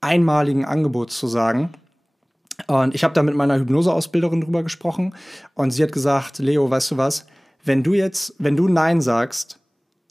einmaligen Angebot zu sagen. Und ich habe da mit meiner Hypnoseausbilderin drüber gesprochen und sie hat gesagt, Leo, weißt du was, wenn du jetzt, wenn du Nein sagst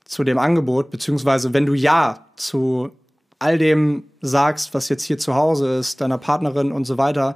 zu dem Angebot, beziehungsweise wenn du Ja zu all dem sagst, was jetzt hier zu Hause ist, deiner Partnerin und so weiter,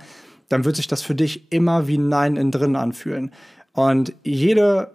dann wird sich das für dich immer wie Nein in drin anfühlen. Und jede,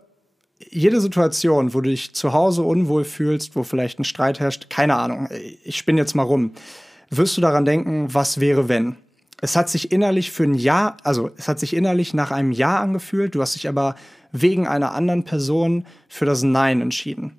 jede Situation, wo du dich zu Hause unwohl fühlst, wo vielleicht ein Streit herrscht, keine Ahnung, ich spinne jetzt mal rum, wirst du daran denken, was wäre, wenn? Es hat sich innerlich für ein Jahr, also es hat sich innerlich nach einem Ja angefühlt, du hast dich aber wegen einer anderen Person für das Nein entschieden.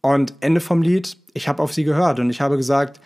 Und Ende vom Lied, ich habe auf sie gehört und ich habe gesagt,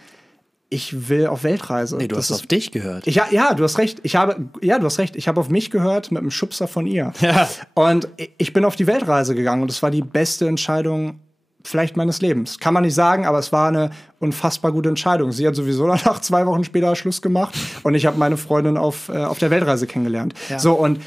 ich will auf Weltreise. Nee, du das hast ist, auf dich gehört. Ich, ja, du hast recht. Ich habe, ja, du hast recht. Ich habe auf mich gehört mit einem Schubser von ihr. Ja. Und ich bin auf die Weltreise gegangen und es war die beste Entscheidung vielleicht meines Lebens. Kann man nicht sagen, aber es war eine unfassbar gute Entscheidung. Sie hat sowieso danach zwei Wochen später Schluss gemacht und ich habe meine Freundin auf, äh, auf der Weltreise kennengelernt. Ja. So, und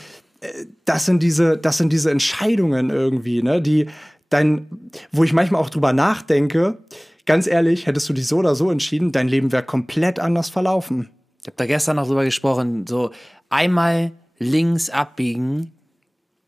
äh, das sind diese, das sind diese Entscheidungen irgendwie, ne, die dein, wo ich manchmal auch drüber nachdenke, ganz ehrlich, hättest du dich so oder so entschieden, dein Leben wäre komplett anders verlaufen. Ich habe da gestern noch drüber gesprochen, so einmal links abbiegen,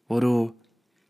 wo du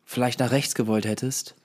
vielleicht nach rechts gewollt hättest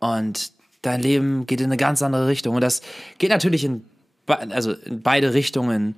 und dein Leben geht in eine ganz andere Richtung. Und das geht natürlich in, also in beide Richtungen.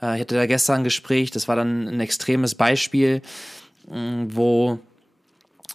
Äh, ich hatte da gestern ein Gespräch, das war dann ein extremes Beispiel, mm, wo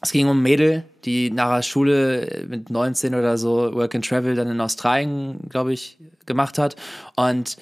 es ging um ein Mädel, die nach der Schule mit 19 oder so Work and Travel dann in Australien, glaube ich, gemacht hat. Und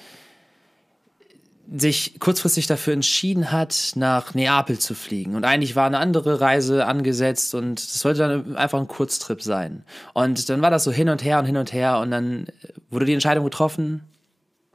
sich kurzfristig dafür entschieden hat, nach Neapel zu fliegen. Und eigentlich war eine andere Reise angesetzt und es sollte dann einfach ein Kurztrip sein. Und dann war das so hin und her und hin und her und dann wurde die Entscheidung getroffen,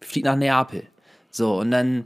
fliegt nach Neapel. So, und dann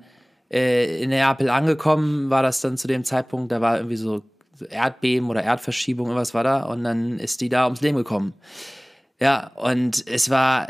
äh, in Neapel angekommen war das dann zu dem Zeitpunkt, da war irgendwie so Erdbeben oder Erdverschiebung, irgendwas war da und dann ist die da ums Leben gekommen. Ja, und es war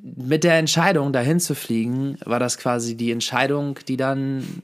mit der Entscheidung, dahin zu fliegen, war das quasi die Entscheidung, die dann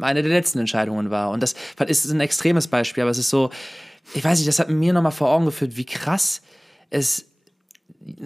eine der letzten Entscheidungen war. Und das ist ein extremes Beispiel, aber es ist so, ich weiß nicht, das hat mir nochmal vor Augen geführt, wie krass es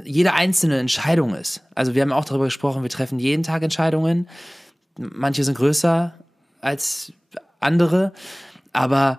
jede einzelne Entscheidung ist. Also wir haben auch darüber gesprochen, wir treffen jeden Tag Entscheidungen. Manche sind größer als andere, aber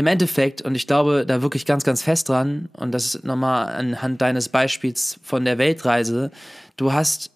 im Endeffekt, und ich glaube da wirklich ganz, ganz fest dran, und das ist nochmal anhand deines Beispiels von der Weltreise, du hast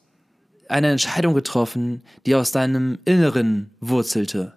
eine Entscheidung getroffen, die aus deinem Inneren wurzelte.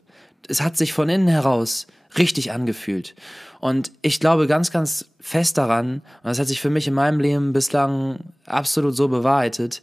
Es hat sich von innen heraus richtig angefühlt. Und ich glaube ganz, ganz fest daran, und das hat sich für mich in meinem Leben bislang absolut so bewahrheitet,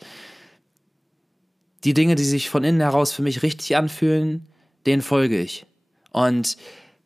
die Dinge, die sich von innen heraus für mich richtig anfühlen, denen folge ich. Und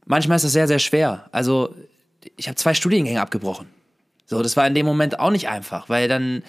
manchmal ist das sehr, sehr schwer. Also ich habe zwei Studiengänge abgebrochen. So, das war in dem Moment auch nicht einfach, weil dann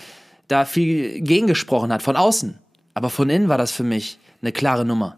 da viel gegengesprochen hat von außen. Aber von innen war das für mich eine klare Nummer.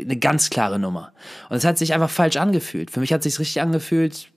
Eine ganz klare Nummer. Und es hat sich einfach falsch angefühlt. Für mich hat es sich richtig angefühlt,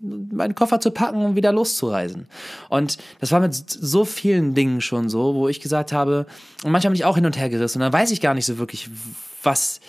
meinen Koffer zu packen und wieder loszureisen. Und das war mit so vielen Dingen schon so, wo ich gesagt habe, und manchmal bin ich auch hin und her gerissen. Und dann weiß ich gar nicht so wirklich, was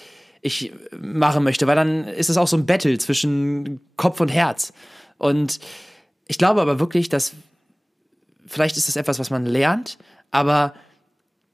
ich machen möchte, weil dann ist es auch so ein Battle zwischen Kopf und Herz. Und ich glaube aber wirklich, dass vielleicht ist es etwas, was man lernt, aber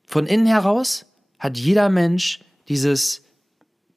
von innen heraus hat jeder Mensch dieses,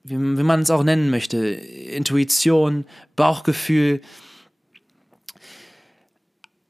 wie, wie man es auch nennen möchte, Intuition, Bauchgefühl,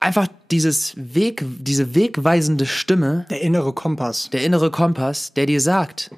einfach dieses Weg, diese wegweisende Stimme, Der innere Kompass. der innere Kompass, der dir sagt,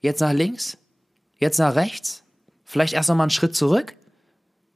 jetzt nach links, jetzt nach rechts, vielleicht erst noch mal einen Schritt zurück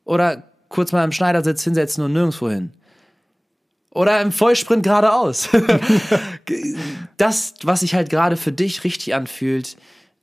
oder kurz mal im Schneidersitz hinsetzen und nirgendwo hin. Oder im Vollsprint geradeaus. das, was sich halt gerade für dich richtig anfühlt,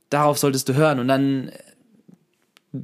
darauf solltest du hören. Und dann äh,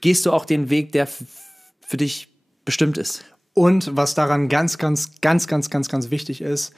gehst du auch den Weg, der für dich bestimmt ist. Und was daran ganz, ganz, ganz, ganz, ganz, ganz wichtig ist,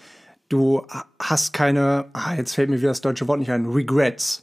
du hast keine, ah, jetzt fällt mir wieder das deutsche Wort nicht ein, Regrets.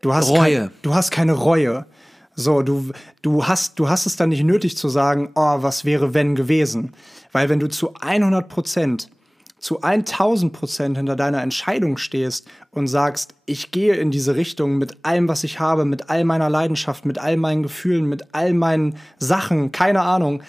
Du hast Reue. Kein, du hast keine Reue. So, du, du, hast, du hast es dann nicht nötig zu sagen, oh, was wäre wenn gewesen. Weil wenn du zu 100 Prozent, zu 1000 Prozent hinter deiner Entscheidung stehst und sagst, ich gehe in diese Richtung mit allem, was ich habe, mit all meiner Leidenschaft, mit all meinen Gefühlen, mit all meinen Sachen, keine Ahnung,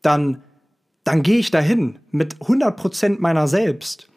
dann, dann gehe ich dahin mit 100 Prozent meiner selbst.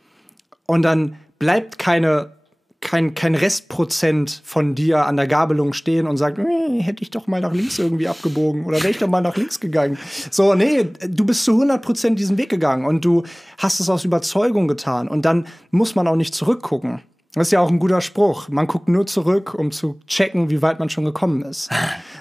Und dann bleibt keine, kein, kein Restprozent von dir an der Gabelung stehen und sagt, "Äh, hätte ich doch mal nach links irgendwie abgebogen oder wäre ich doch mal nach links gegangen. So, nee, du bist zu 100 Prozent diesen Weg gegangen und du hast es aus Überzeugung getan. Und dann muss man auch nicht zurückgucken. Das ist ja auch ein guter Spruch. Man guckt nur zurück, um zu checken, wie weit man schon gekommen ist.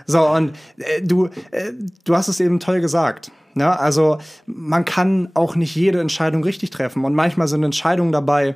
So, und äh, du, äh, du hast es eben toll gesagt. Ne? Also, man kann auch nicht jede Entscheidung richtig treffen. Und manchmal sind Entscheidungen dabei,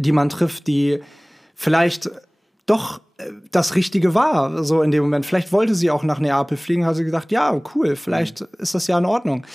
die man trifft, die vielleicht doch äh, das Richtige war, so in dem Moment. Vielleicht wollte sie auch nach Neapel fliegen, hat sie gedacht, ja, cool, vielleicht ist das ja in Ordnung.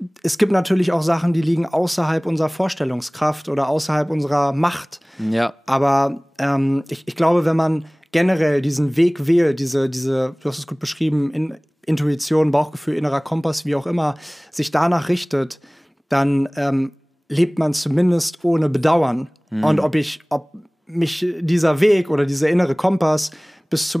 Es gibt natürlich auch Sachen, die liegen außerhalb unserer Vorstellungskraft oder außerhalb unserer Macht. Ja. Aber ähm, ich, ich glaube, wenn man generell diesen Weg wählt, diese, diese, du hast es gut beschrieben, in, Intuition, Bauchgefühl, innerer Kompass, wie auch immer, sich danach richtet, dann ähm, lebt man zumindest ohne Bedauern. Und ob ich, ob mich dieser Weg oder dieser innere Kompass bis zu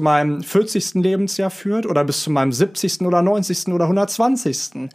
meinem 40. Lebensjahr führt oder bis zu meinem 70. oder 90. oder 120.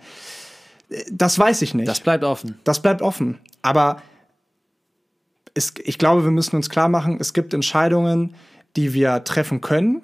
Das weiß ich nicht. Das bleibt offen. Das bleibt offen. Aber es, ich glaube, wir müssen uns klar machen, es gibt Entscheidungen, die wir treffen können.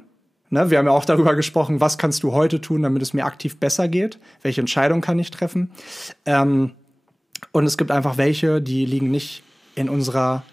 Ne, wir haben ja auch darüber gesprochen, was kannst du heute tun, damit es mir aktiv besser geht? Welche Entscheidung kann ich treffen? Ähm, und es gibt einfach welche, die liegen nicht in unserer,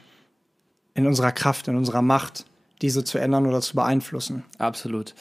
in unserer Kraft, in unserer Macht, diese zu ändern oder zu beeinflussen. Absolut.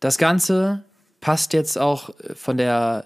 Das Ganze passt jetzt auch von der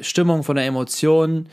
Stimmung, von der Emotion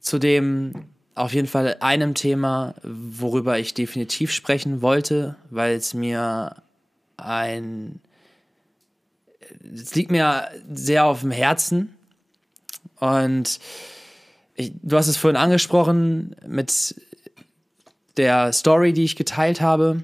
zu dem auf jeden Fall einem Thema, worüber ich definitiv sprechen wollte, weil es mir ein es liegt mir sehr auf dem Herzen und ich, du hast es vorhin angesprochen mit der Story, die ich geteilt habe.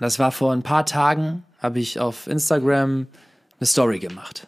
Das war vor ein paar Tagen, habe ich auf Instagram eine Story gemacht.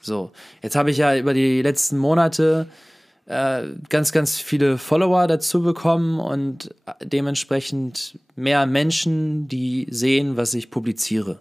So, jetzt habe ich ja über die letzten Monate äh, ganz, ganz viele Follower dazu bekommen und dementsprechend mehr Menschen, die sehen, was ich publiziere.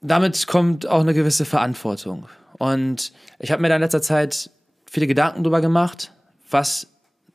Damit kommt auch eine gewisse Verantwortung. Und ich habe mir da in letzter Zeit viele Gedanken drüber gemacht, was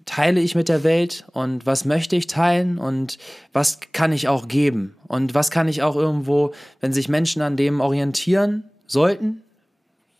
teile ich mit der Welt und was möchte ich teilen und was kann ich auch geben? Und was kann ich auch irgendwo, wenn sich Menschen an dem orientieren sollten,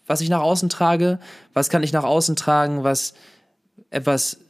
was ich nach außen trage, was kann ich nach außen tragen, was etwas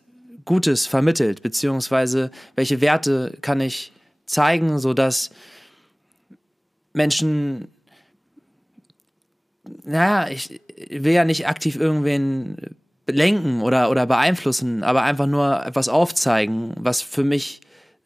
Gutes vermittelt, beziehungsweise welche Werte kann ich zeigen, sodass Menschen, naja, ich will ja nicht aktiv irgendwen lenken oder, oder beeinflussen, aber einfach nur etwas aufzeigen, was für mich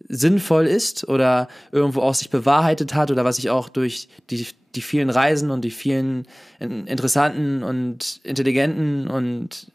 sinnvoll ist oder irgendwo auch sich bewahrheitet hat oder was ich auch durch die, die vielen Reisen und die vielen in- interessanten und intelligenten und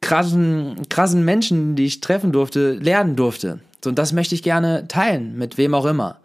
krassen, krassen Menschen, die ich treffen durfte, lernen durfte. So, und das möchte ich gerne teilen, mit wem auch immer.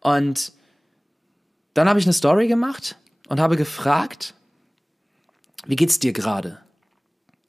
Und dann habe ich eine Story gemacht und habe gefragt, wie geht's dir gerade?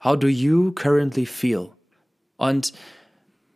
How do you currently feel? Und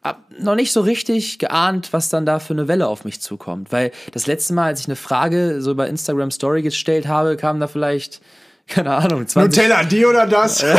hab noch nicht so richtig geahnt, was dann da für eine Welle auf mich zukommt. Weil das letzte Mal, als ich eine Frage so über Instagram Story gestellt habe, kamen da vielleicht, keine Ahnung, 20, Nutella, die oder das?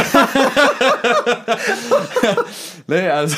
Nee, also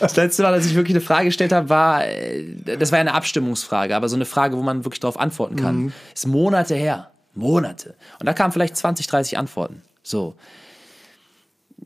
das letzte Mal, als ich wirklich eine Frage gestellt habe, war, äh, das war ja eine Abstimmungsfrage, aber so eine Frage, wo man wirklich darauf antworten kann. Ist Monate her. Monate. Und da kamen vielleicht 20, 30 Antworten. So.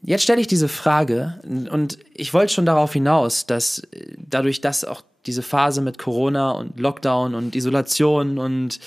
Jetzt stelle ich diese Frage und ich wollte schon darauf hinaus, dass äh, dadurch, dass auch diese Phase mit Corona und Lockdown und Isolation und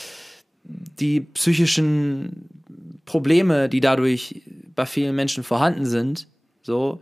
die psychischen Probleme, die dadurch bei vielen Menschen vorhanden sind, so,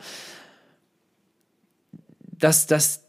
dass, dass,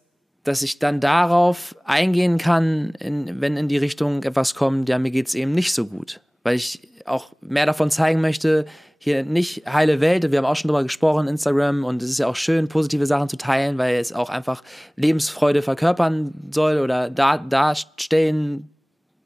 dass ich dann darauf eingehen kann, in, wenn in die Richtung etwas kommt, ja, mir geht es eben nicht so gut. Weil ich auch mehr davon zeigen möchte, hier nicht heile Welt, wir haben auch schon darüber gesprochen, Instagram, und es ist ja auch schön, positive Sachen zu teilen, weil es auch einfach Lebensfreude verkörpern soll oder da, darstellen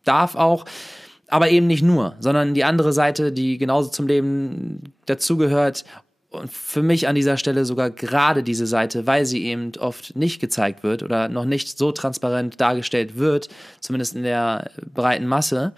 darf auch. Aber eben nicht nur, sondern die andere Seite, die genauso zum Leben dazugehört. Und für mich an dieser Stelle sogar gerade diese Seite, weil sie eben oft nicht gezeigt wird oder noch nicht so transparent dargestellt wird, zumindest in der breiten Masse,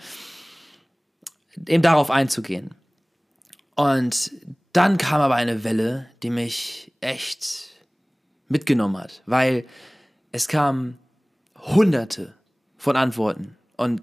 eben darauf einzugehen. Und dann kam aber eine Welle, die mich echt mitgenommen hat, weil es kamen hunderte von Antworten. Und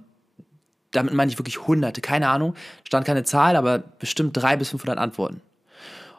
damit meine ich wirklich hunderte, keine Ahnung, stand keine Zahl, aber bestimmt drei bis 500 Antworten.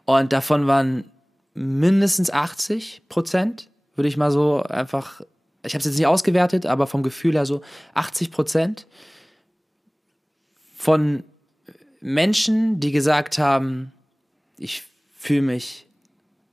Und davon waren mindestens 80 Prozent, würde ich mal so einfach, ich habe es jetzt nicht ausgewertet, aber vom Gefühl her so 80 Prozent von Menschen, die gesagt haben, ich fühle mich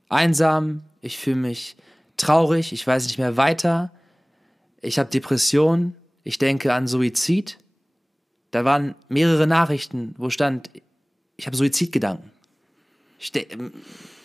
einsam, ich fühle mich traurig, ich weiß nicht mehr weiter, ich habe Depression, ich denke an Suizid. Da waren mehrere Nachrichten, wo stand, ich habe Suizidgedanken. Ich, de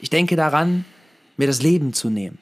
ich denke daran, mir das Leben zu nehmen.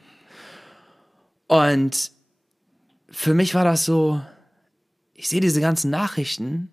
Und für mich war das so, ich sehe diese ganzen Nachrichten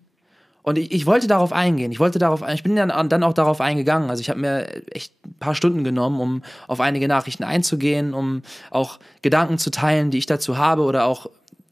und ich, ich wollte darauf eingehen. Ich wollte darauf, ich bin dann, dann auch darauf eingegangen. Also ich habe mir echt ein paar Stunden genommen, um auf einige Nachrichten einzugehen, um auch Gedanken zu teilen, die ich dazu habe oder auch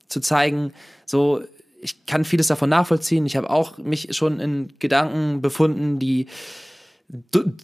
zu zeigen, so ich kann vieles davon nachvollziehen. Ich habe auch mich schon in Gedanken befunden, die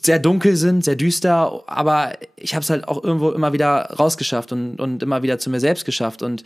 sehr dunkel sind, sehr düster, aber ich habe es halt auch irgendwo immer wieder rausgeschafft und, und immer wieder zu mir selbst geschafft. Und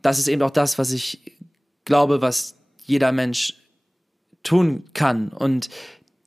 das ist eben auch das, was ich glaube, was jeder Mensch tun kann. Und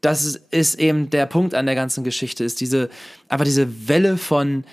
das ist eben der Punkt an der ganzen Geschichte, ist diese, einfach diese Welle von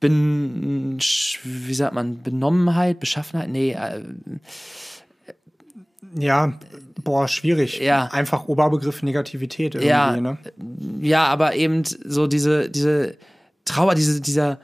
bin, wie sagt man, Benommenheit, Beschaffenheit, nee, äh, ja, boah, schwierig. Ja. Einfach Oberbegriff Negativität irgendwie, ja, ne? Ja, aber eben so diese, diese Trauer, diese, dieser,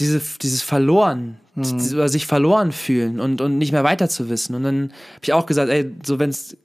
diese, dieses Verloren, mhm. dieses, sich verloren fühlen und, und nicht mehr weiter zu wissen. Und dann habe ich auch gesagt, ey, so wenn es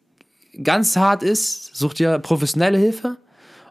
ganz hart ist, such dir professionelle Hilfe.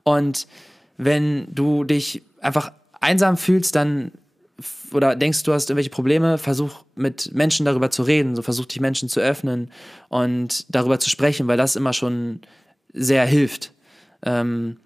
Und wenn du dich einfach einsam fühlst, dann oder denkst du hast irgendwelche Probleme, versuch mit Menschen darüber zu reden, so versuch dich Menschen zu öffnen und darüber zu sprechen, weil das immer schon sehr hilft. Ähm,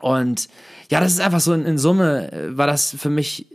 und ja, das ist einfach so in, in Summe, äh, war das für mich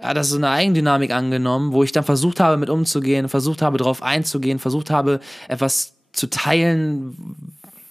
hat das so eine Eigendynamik angenommen, wo ich dann versucht habe, mit umzugehen, versucht habe, darauf einzugehen, versucht habe, etwas zu teilen,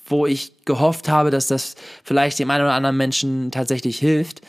wo ich gehofft habe, dass das vielleicht dem einen oder anderen Menschen tatsächlich hilft.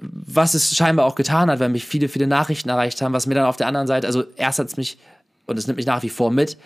Was es scheinbar auch getan hat, weil mich viele, viele Nachrichten erreicht haben, was mir dann auf der anderen Seite, also erst hat es mich, und es nimmt mich nach wie vor mit,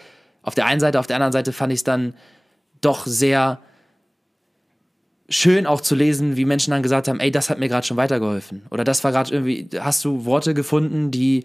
auf der einen Seite, auf der anderen Seite fand ich es dann doch sehr schön auch zu lesen, wie Menschen dann gesagt haben, ey, das hat mir gerade schon weitergeholfen. Oder das war gerade irgendwie, hast du Worte gefunden, die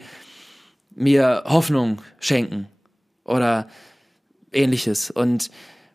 mir Hoffnung schenken. Oder ähnliches. Und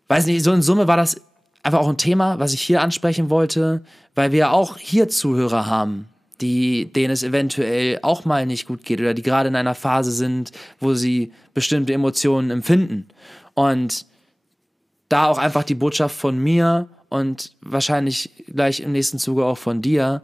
weiß nicht, so in Summe war das einfach auch ein Thema, was ich hier ansprechen wollte, weil wir auch hier Zuhörer haben, die, denen es eventuell auch mal nicht gut geht oder die gerade in einer Phase sind, wo sie bestimmte Emotionen empfinden. Und da auch einfach die Botschaft von mir und wahrscheinlich gleich im nächsten Zuge auch von dir.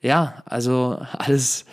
Ja, also alles.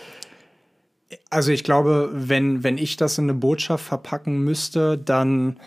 Also ich glaube, wenn, wenn ich das in eine Botschaft verpacken müsste, dann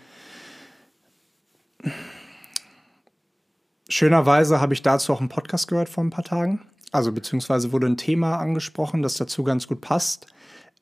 schönerweise habe ich dazu auch einen Podcast gehört vor ein paar Tagen. Also beziehungsweise wurde ein Thema angesprochen, das dazu ganz gut passt.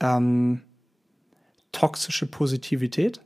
Ähm, toxische Positivität.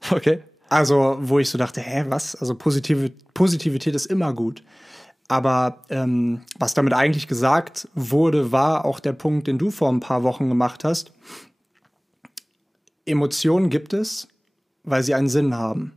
Okay. Also, wo ich so dachte, hä, was? Also Positive, Positivität ist immer gut. Aber ähm, was damit eigentlich gesagt wurde, war auch der Punkt, den du vor ein paar Wochen gemacht hast. Emotionen gibt es, weil sie einen Sinn haben.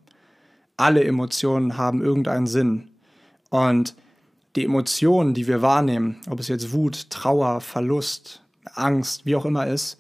Alle Emotionen haben irgendeinen Sinn. Und die Emotionen, die wir wahrnehmen, ob es jetzt Wut, Trauer, Verlust, Angst, wie auch immer ist,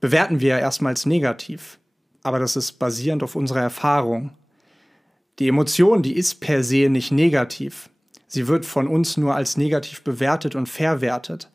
bewerten wir erstmals negativ. Aber das ist basierend auf unserer Erfahrung. Die Emotion, die ist per se nicht negativ. Sie wird von uns nur als negativ bewertet und verwertet.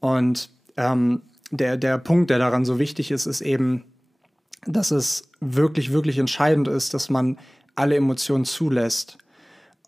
Und ähm, der, der Punkt, der daran so wichtig ist, ist eben, dass es wirklich, wirklich entscheidend ist, dass man alle Emotionen zulässt.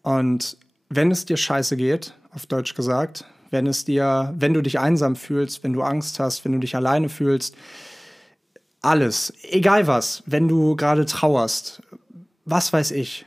Und wenn es dir scheiße geht, auf Deutsch gesagt, wenn es dir, wenn du dich einsam fühlst, wenn du Angst hast, wenn du dich alleine fühlst, alles, egal was, wenn du gerade trauerst, was weiß ich,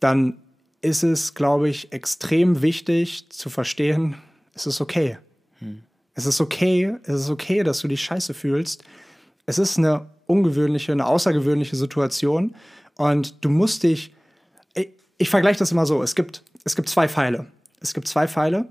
dann ist es, glaube ich, extrem wichtig zu verstehen, es ist okay. Hm. Es ist okay, es ist okay, dass du dich scheiße fühlst. Es ist eine ungewöhnliche, eine außergewöhnliche Situation und du musst dich, ich, ich vergleiche das immer so, es gibt, es gibt zwei Pfeile. Es gibt zwei Pfeile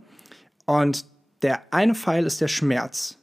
und der eine Pfeil ist der Schmerz.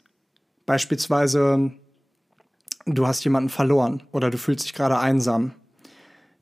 Beispielsweise, du hast jemanden verloren oder du fühlst dich gerade einsam.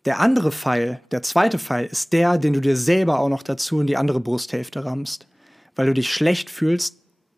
Der andere Pfeil, der zweite Pfeil, ist der, den du dir selber auch noch dazu in die andere Brusthälfte rammst. Weil du dich schlecht fühlst,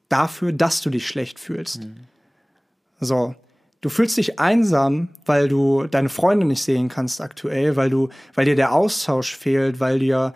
dafür, dass du dich schlecht fühlst. Mhm. So. Du fühlst dich einsam, weil du deine Freunde nicht sehen kannst aktuell, weil du, weil dir der Austausch fehlt, weil dir,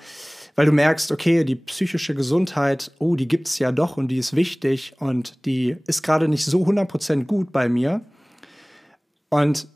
weil du merkst, okay, die psychische Gesundheit, oh, die gibt's ja doch und die ist wichtig und die ist gerade nicht so 100% gut bei mir. Und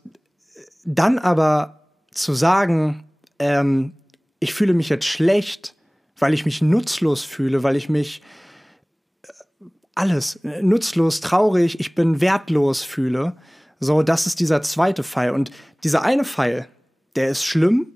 dann aber zu sagen, ähm, ich fühle mich jetzt schlecht, weil ich mich nutzlos fühle, weil ich mich alles nutzlos, traurig, ich bin wertlos fühle. So, das ist dieser zweite Pfeil. Und dieser eine Pfeil, der ist schlimm,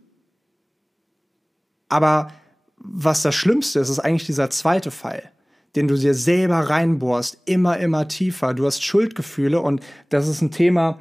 aber was das Schlimmste ist, ist eigentlich dieser zweite Pfeil, den du dir selber reinbohrst, immer, immer tiefer. Du hast Schuldgefühle und das ist ein Thema,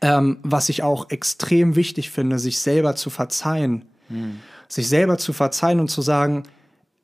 ähm, was ich auch extrem wichtig finde, sich selber zu verzeihen. Hm. Sich selber zu verzeihen und zu sagen,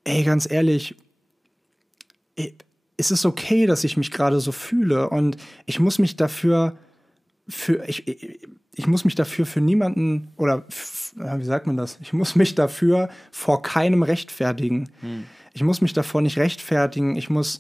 ey, ganz ehrlich, es ist okay, dass ich mich gerade so fühle und ich muss mich dafür für ich, ich, ich muss mich dafür für niemanden oder wie sagt man das? Ich muss mich dafür vor keinem rechtfertigen. Hm. Ich muss mich davor nicht rechtfertigen. Ich muss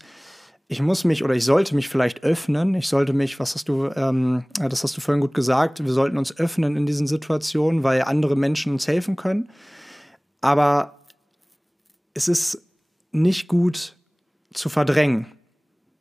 ich muss mich oder ich sollte mich vielleicht öffnen. Ich sollte mich, was hast du, ähm, das hast du vorhin gut gesagt, wir sollten uns öffnen in diesen Situationen, weil andere Menschen uns helfen können. Aber es ist nicht gut, zu verdrängen.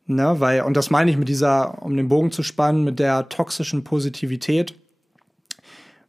Ne, weil, und das meine ich mit dieser, um den Bogen zu spannen, mit der toxischen Positivität.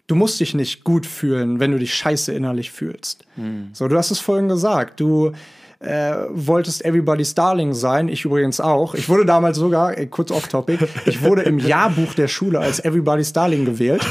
Du musst dich nicht gut fühlen, wenn du dich scheiße innerlich fühlst. Mhm. So, du hast es vorhin gesagt. Du äh, wolltest Everybody's Darling sein. Ich übrigens auch. Ich wurde damals sogar, ey, kurz off-topic, ich wurde im Jahrbuch der Schule als Everybody's Darling gewählt.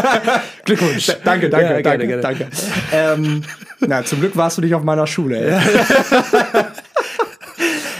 Glückwunsch. danke, danke, ja, danke, gerne, danke. Ähm, na, zum Glück warst du nicht auf meiner Schule.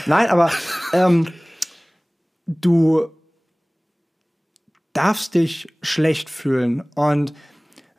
Nein, aber ähm, du darfst dich schlecht fühlen. Und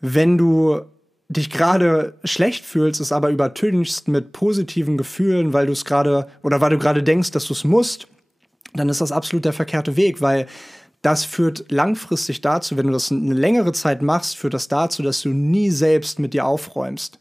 wenn du dich gerade schlecht fühlst, es aber übertünchst mit positiven Gefühlen, weil du es gerade oder weil du gerade denkst, dass du es musst, dann ist das absolut der verkehrte Weg, weil das führt langfristig dazu, wenn du das eine längere Zeit machst, führt das dazu, dass du nie selbst mit dir aufräumst.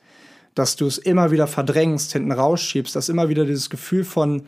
Dass du es immer wieder verdrängst, hinten rausschiebst, dass immer wieder dieses Gefühl von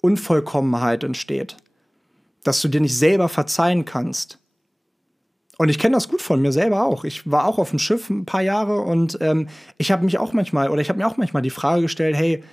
Unvollkommenheit entsteht. Dass du dir nicht selber verzeihen kannst. Und ich kenne das gut von mir selber auch. Ich war auch auf dem Schiff ein paar Jahre und ähm, ich habe mich auch manchmal, oder ich habe mir auch manchmal die Frage gestellt, hey,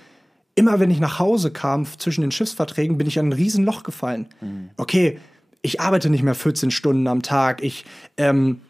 immer wenn ich nach Hause kam zwischen den Schiffsverträgen, bin ich an ein Riesenloch gefallen. Mhm. Okay, ich arbeite nicht mehr 14 Stunden am Tag, ich ähm,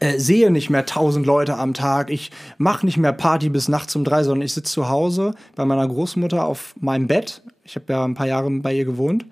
äh, sehe nicht mehr 1000 Leute am Tag, ich mache nicht mehr Party bis nachts um drei, sondern ich sitze zu Hause bei meiner Großmutter auf meinem Bett. Ich habe ja ein paar Jahre bei ihr gewohnt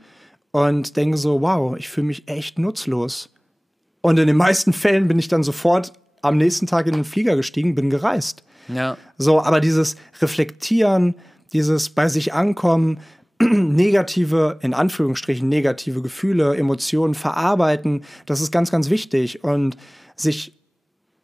und denke so, wow, ich fühle mich echt nutzlos. Und in den meisten Fällen bin ich dann sofort am nächsten Tag in den Flieger gestiegen, bin gereist. Ja. So, aber dieses Reflektieren, dieses bei sich ankommen, negative, in Anführungsstrichen negative Gefühle, Emotionen verarbeiten, das ist ganz, ganz wichtig. Und sich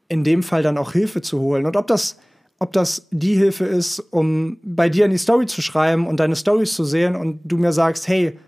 in dem Fall dann auch Hilfe zu holen. Und ob das, ob das die Hilfe ist, um bei dir in die Story zu schreiben und deine Stories zu sehen und du mir sagst, hey,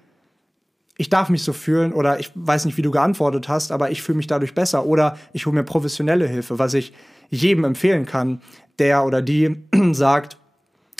ich darf mich so fühlen oder ich weiß nicht, wie du geantwortet hast, aber ich fühle mich dadurch besser oder ich hole mir professionelle Hilfe, was ich jedem empfehlen kann, der oder die sagt,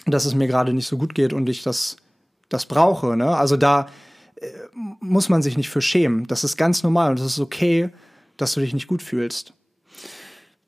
dass es mir gerade nicht so gut geht und ich das, das brauche. Ne? Also da äh, muss man sich nicht für schämen. Das ist ganz normal und es ist okay, dass du dich nicht gut fühlst.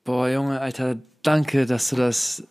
Boah, Junge, Alter, danke, dass du das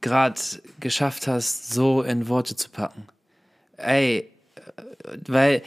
gerade geschafft hast, so in Worte zu packen. Ey, weil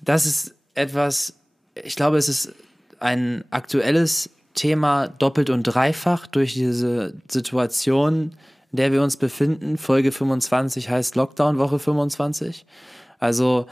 das ist etwas, ich glaube, es ist ein aktuelles Thema doppelt und dreifach durch diese Situation, in der wir uns befinden. Folge 25 heißt Lockdown Woche 25. Also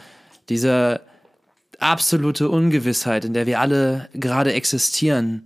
diese absolute Ungewissheit, in der wir alle gerade existieren,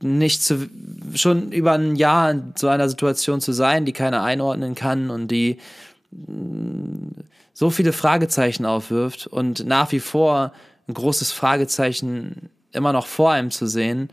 nicht zu, schon über ein Jahr in so einer Situation zu sein, die keiner einordnen kann und die so viele Fragezeichen aufwirft und nach wie vor ein großes Fragezeichen immer noch vor einem zu sehen,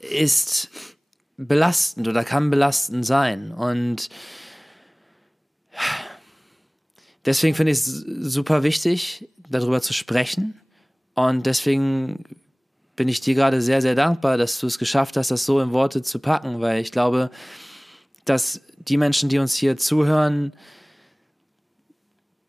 ist belastend oder kann belastend sein. Und deswegen finde ich es super wichtig, darüber zu sprechen. Und deswegen bin ich dir gerade sehr, sehr dankbar, dass du es geschafft hast, das so in Worte zu packen, weil ich glaube, dass die Menschen, die uns hier zuhören,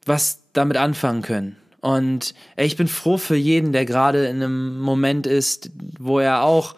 was damit anfangen können. Und ey, ich bin froh für jeden, der gerade in einem Moment ist, wo er auch,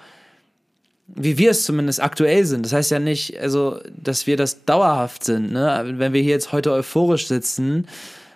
wie wir es zumindest aktuell sind. Das heißt ja nicht, also, dass wir das dauerhaft sind. Ne? Wenn wir hier jetzt heute euphorisch sitzen,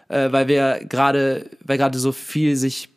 äh, weil wir gerade, weil gerade so viel sich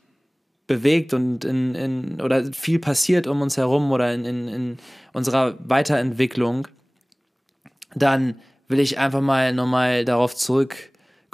bewegt und in, in, oder viel passiert um uns herum oder in, in, in unserer Weiterentwicklung, dann will ich einfach mal nochmal darauf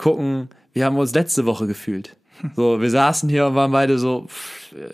zurückgucken, wie haben wir uns letzte Woche gefühlt. So, wir saßen hier und waren beide so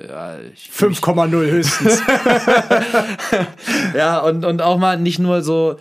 ja, 5,0 höchstens. ja, und, und auch mal nicht nur so,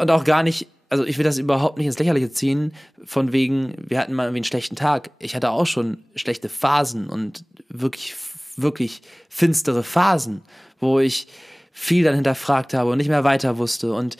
und auch gar nicht, also ich will das überhaupt nicht ins Lächerliche ziehen, von wegen, wir hatten mal irgendwie einen schlechten Tag. Ich hatte auch schon schlechte Phasen und wirklich, wirklich finstere Phasen, wo ich viel dann hinterfragt habe und nicht mehr weiter wusste. Und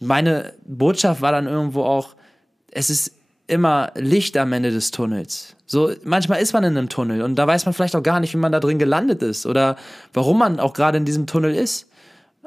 meine Botschaft war dann irgendwo auch, es ist immer Licht am Ende des Tunnels. So, manchmal ist man in einem Tunnel und da weiß man vielleicht auch gar nicht, wie man da drin gelandet ist oder warum man auch gerade in diesem Tunnel ist.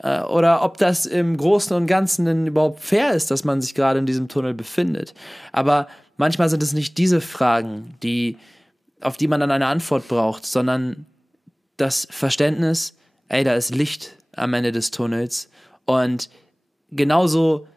Äh, oder ob das im Großen und Ganzen denn überhaupt fair ist, dass man sich gerade in diesem Tunnel befindet. Aber manchmal sind es nicht diese Fragen, die, auf die man dann eine Antwort braucht, sondern das Verständnis, ey, da ist Licht am Ende des Tunnels und genauso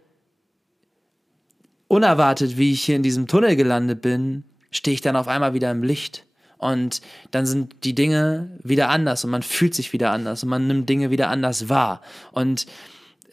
unerwartet, wie ich hier in diesem Tunnel gelandet bin, stehe ich dann auf einmal wieder im Licht. Und dann sind die Dinge wieder anders und man fühlt sich wieder anders und man nimmt Dinge wieder anders wahr. Und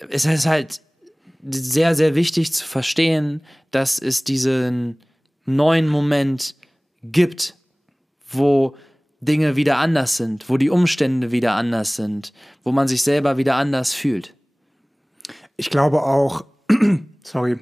es ist halt sehr, sehr wichtig zu verstehen, dass es diesen neuen Moment gibt, wo Dinge wieder anders sind, wo die Umstände wieder anders sind, wo man sich selber wieder anders fühlt. Ich glaube auch, sorry,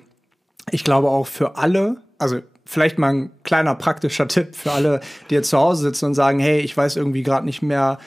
ich glaube auch für alle, also vielleicht mal ein kleiner praktischer Tipp für alle, die jetzt zu Hause sitzen und sagen, hey, ich weiß irgendwie gerade nicht mehr,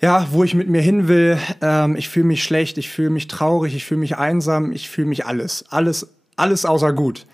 ja, wo ich mit mir hin will. Ähm, ich fühle mich schlecht, ich fühle mich traurig, ich fühle mich einsam, ich fühle mich alles, alles, alles außer gut.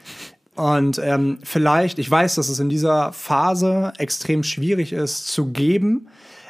Und ähm, vielleicht, ich weiß, dass es in dieser Phase extrem schwierig ist zu geben,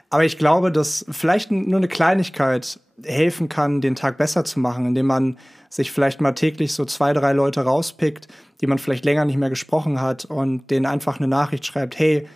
aber ich glaube, dass vielleicht nur eine Kleinigkeit helfen kann, den Tag besser zu machen, indem man sich vielleicht mal täglich so zwei, drei Leute rauspickt, die man vielleicht länger nicht mehr gesprochen hat und denen einfach eine Nachricht schreibt, hey,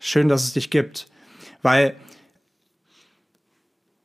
schön, dass es dich gibt. Weil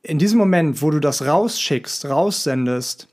in diesem Moment, wo du das rausschickst, raussendest,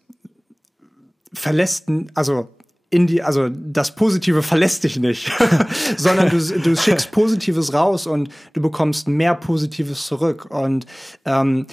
verlässt, also in die, also das Positive verlässt dich nicht, sondern du, du schickst Positives raus und du bekommst mehr Positives zurück. Und ähm,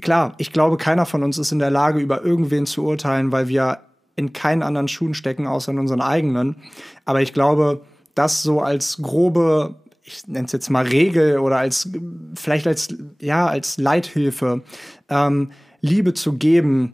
klar, ich glaube, keiner von uns ist in der Lage, über irgendwen zu urteilen, weil wir in keinen anderen Schuhen stecken, außer in unseren eigenen. Aber ich glaube, das so als grobe, ich nenne es jetzt mal Regel oder als vielleicht als ja als Leithilfe, ähm, Liebe zu geben,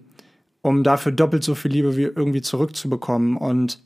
um dafür doppelt so viel Liebe wie irgendwie zurückzubekommen. Und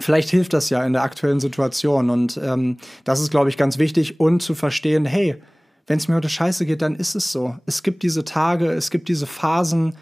vielleicht hilft das ja in der aktuellen Situation. Und ähm, das ist, glaube ich, ganz wichtig. Und zu verstehen, hey, wenn es mir heute scheiße geht, dann ist es so. Es gibt diese Tage, es gibt diese Phasen.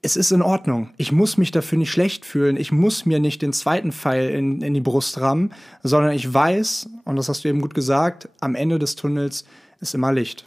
es ist in Ordnung. Ich muss mich dafür nicht schlecht fühlen. Ich muss mir nicht den zweiten Pfeil in, in die Brust rammen, sondern ich weiß, und das hast du eben gut gesagt, am Ende des Tunnels ist immer Licht.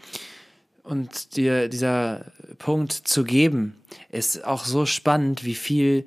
Und dir dieser Punkt zu geben, ist auch so spannend, wie viel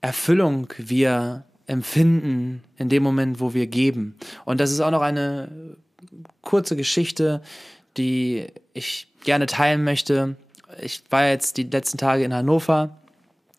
Erfüllung wir empfinden in dem Moment, wo wir geben. Und das ist auch noch eine kurze Geschichte, die ich gerne teilen möchte. Ich war jetzt die letzten Tage in Hannover,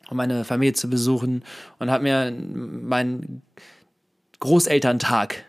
um meine Familie zu besuchen und habe mir meinen Großelterntag,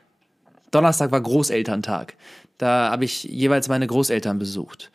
Donnerstag war Großelterntag, da habe ich jeweils meine Großeltern besucht.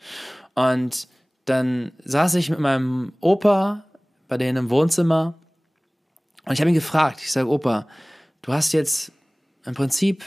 Und dann saß ich mit meinem Opa bei denen im Wohnzimmer und ich habe ihn gefragt, ich sage, Opa, du hast jetzt im Prinzip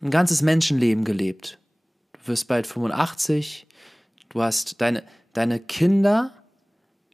ein ganzes Menschenleben gelebt. Du wirst bald 85, du hast deine, deine Kinder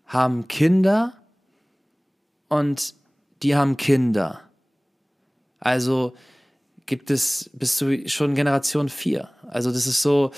haben Kinder und die haben Kinder. Also gibt es, bist du schon Generation 4. Also das ist so,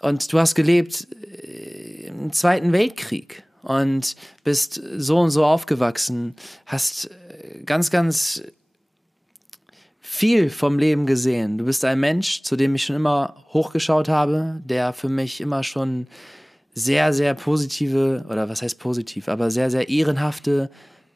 und du hast gelebt äh, im Zweiten Weltkrieg und bist so und so aufgewachsen, hast äh, ganz, ganz viel vom Leben gesehen. Du bist ein Mensch, zu dem ich schon immer hochgeschaut habe, der für mich immer schon sehr, sehr positive, oder was heißt positiv, aber sehr, sehr ehrenhafte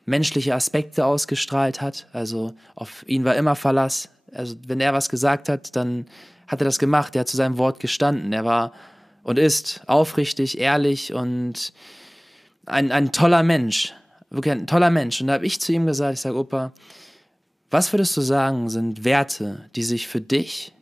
menschliche Aspekte ausgestrahlt hat. Also auf ihn war immer Verlass. Also wenn er was gesagt hat, dann hat er das gemacht. Er hat zu seinem Wort gestanden. Er war und ist aufrichtig, ehrlich und ein, ein toller Mensch. Wirklich ein toller Mensch. Und da habe ich zu ihm gesagt, ich sage, Opa, was würdest du sagen, sind Werte, die sich für dich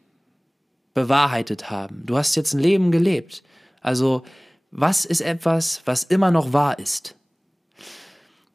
bewahrheitet haben? Du hast jetzt ein Leben gelebt. Also, was ist etwas, was immer noch wahr ist?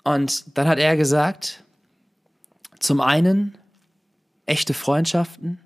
Und dann hat er gesagt, zum einen echte Freundschaften,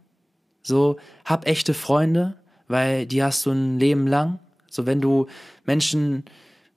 so hab echte Freunde, weil die hast du ein Leben lang. So wenn du Menschen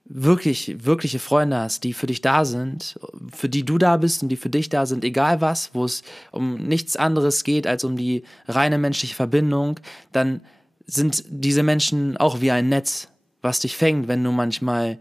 wirklich, wirkliche Freunde hast, die für dich da sind, für die du da bist und die für dich da sind, egal was, wo es um nichts anderes geht als um die reine menschliche Verbindung, dann sind diese Menschen auch wie ein Netz, was dich fängt, wenn du manchmal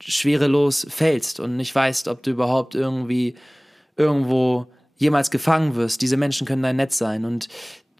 schwerelos fällst und nicht weißt, ob du überhaupt irgendwie irgendwo jemals gefangen wirst. Diese Menschen können dein Netz sein und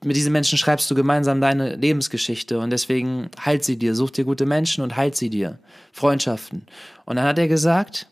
mit diesen Menschen schreibst du gemeinsam deine Lebensgeschichte und deswegen halt sie dir, such dir gute Menschen und halt sie dir. Freundschaften. Und dann hat er gesagt,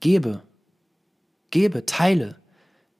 gebe, gebe, teile,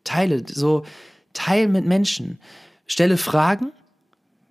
teile, so teil mit Menschen. Stelle Fragen,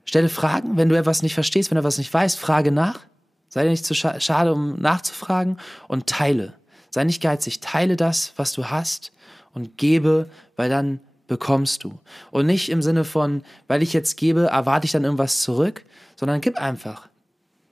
stelle Fragen, wenn du etwas nicht verstehst, wenn du etwas nicht weißt, frage nach. Sei dir nicht zu scha schade, um nachzufragen und teile. Sei nicht geizig, teile das, was du hast und gebe, weil dann bekommst du. Und nicht im Sinne von, weil ich jetzt gebe, erwarte ich dann irgendwas zurück, sondern gib einfach.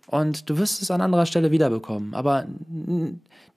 Und du wirst es an anderer Stelle wiederbekommen. Aber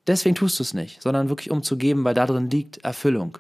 deswegen tust du es nicht, sondern wirklich um zu geben, weil da drin liegt Erfüllung.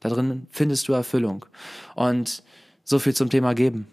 Da drin findest du Erfüllung. Und so viel zum Thema geben.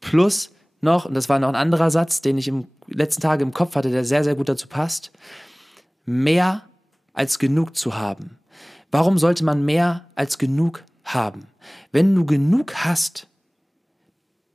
Plus noch, und das war noch ein anderer Satz, den ich im letzten Tage im Kopf hatte, der sehr, sehr gut dazu passt, mehr als genug zu haben. Warum sollte man mehr als genug haben? Wenn du genug hast,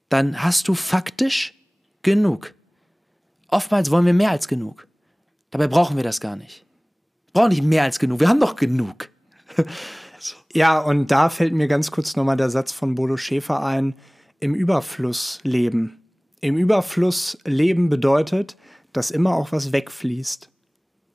dann hast du faktisch genug. Oftmals wollen wir mehr als genug. Dabei brauchen wir das gar nicht. Wir brauchen nicht mehr als genug. Wir haben doch genug. ja, und da fällt mir ganz kurz nochmal der Satz von Bodo Schäfer ein: im Überfluss leben. Im Überfluss leben bedeutet, dass immer auch was wegfließt.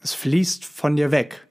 Es fließt von dir weg.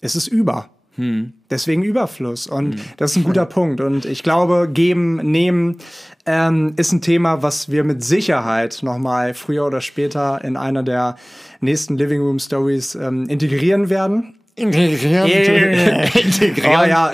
Es ist über. Hm. Deswegen Überfluss. Und hm. das ist ein guter Punkt. Und ich glaube, geben, nehmen ähm, ist ein Thema, was wir mit Sicherheit nochmal früher oder später in einer der nächsten Living Room Stories ähm, integrieren werden. Integrieren. Integrieren. Oh, ja,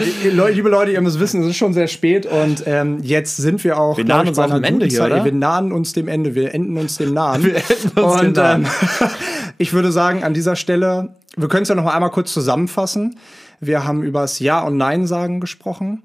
liebe Leute, ihr müsst wissen, es ist schon sehr spät und ähm, jetzt sind wir auch. Wir nahen uns am Ende hier, oder? Wir nahen uns dem Ende, wir enden uns dem Nahen. Wir enden uns und, dem Nahen. Ähm, ich würde sagen, an dieser Stelle, wir können es ja noch mal einmal kurz zusammenfassen. Wir haben über das Ja und Nein sagen gesprochen.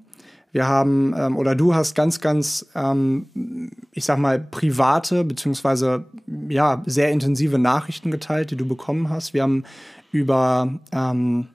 Wir haben, ähm, oder du hast ganz, ganz, ähm, ich sag mal, private, beziehungsweise ja, sehr intensive Nachrichten geteilt, die du bekommen hast. Wir haben über, ähm,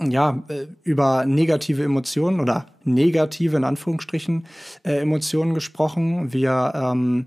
ja, äh, über negative Emotionen oder negative, in Anführungsstrichen, äh, Emotionen gesprochen. Wir ähm,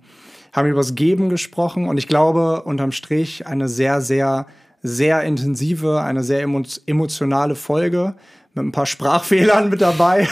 haben über das Geben gesprochen und ich glaube, unterm Strich eine sehr, sehr sehr intensive, eine sehr emo emotionale Folge mit ein paar Sprachfehlern mit dabei.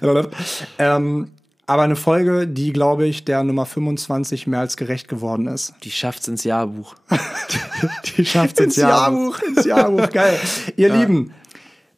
ähm, aber eine Folge, die, glaube ich, der Nummer 25 mehr als gerecht geworden ist. Die schafft's ins Jahrbuch. die schafft's ins, ins Jahrbuch. Jahrbuch. Ins Jahrbuch, geil. Ihr ja. Lieben,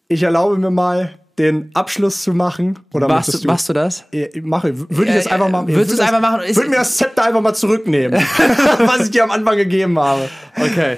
ich erlaube mir mal, den Abschluss zu machen. Oder machst, du, machst du das? Mache. Würde ich das einfach mal Würdest du es einfach machen? Würde mir das Zepter einfach mal zurücknehmen, was ich dir am Anfang gegeben habe. Okay.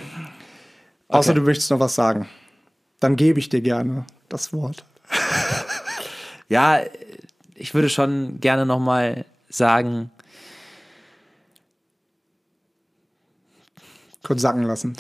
Außer okay. du möchtest noch was sagen. Dann gebe ich dir gerne das Wort. ja, ich würde schon gerne noch mal sagen. Kurz sacken lassen.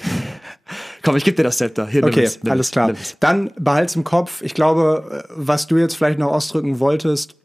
Komm, ich gebe dir das Zepter. Hier, okay, es, alles es, klar. Dann behalt's im Kopf. Ich glaube, was du jetzt vielleicht noch ausdrücken wolltest,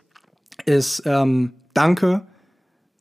ist ähm, Danke.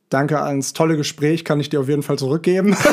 Danke ans tolle Gespräch, kann ich dir auf jeden Fall zurückgeben.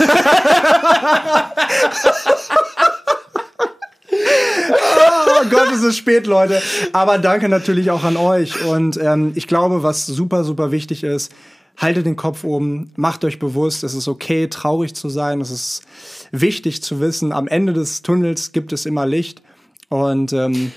oh Gott, es ist spät, Leute. Aber danke natürlich auch an euch. Und ähm, ich glaube, was super, super wichtig ist, haltet den Kopf oben, macht euch bewusst, es ist okay, traurig zu sein, es ist wichtig zu wissen, am Ende des Tunnels gibt es immer Licht. Und ähm,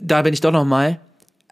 da bin ich doch noch mal.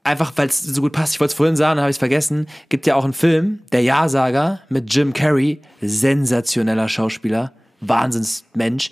Einfach weil es so gut passt, ich wollte es vorhin sagen, dann habe ich es vergessen. Gibt ja auch einen Film, Der Ja-Sager mit Jim Carrey, sensationeller Schauspieler, Wahnsinnsmensch.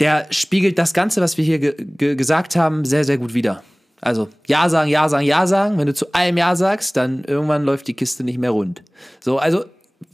Der spiegelt das Ganze, was wir hier ge ge gesagt haben, sehr, sehr gut wider. Also Ja sagen, Ja sagen, Ja sagen. Wenn du zu allem Ja sagst, dann irgendwann läuft die Kiste nicht mehr rund. So, also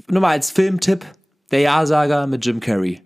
nur mal als Filmtipp, der Ja-Sager mit Jim Carrey.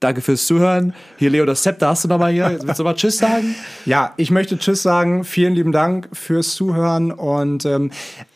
Danke fürs Zuhören. Hier, Leo, das Zepter hast du nochmal hier. Willst du mal Tschüss sagen? Ja, ich möchte Tschüss sagen. Vielen lieben Dank fürs Zuhören und ähm,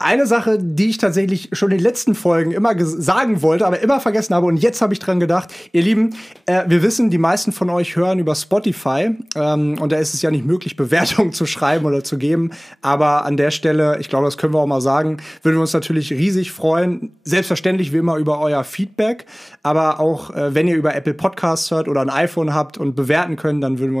eine Sache, die ich tatsächlich schon in den letzten Folgen immer sagen wollte, aber immer vergessen habe und jetzt habe ich dran gedacht. Ihr Lieben, äh, wir wissen, die meisten von euch hören über Spotify ähm, und da ist es ja nicht möglich, Bewertungen zu schreiben oder zu geben. Aber an der Stelle, ich glaube, das können wir auch mal sagen, würden wir uns natürlich riesig freuen. Selbstverständlich wie immer über euer Feedback, aber auch äh, wenn ihr über Apple Podcasts hört oder ein iPhone habt und bewerten könnt, dann würden wir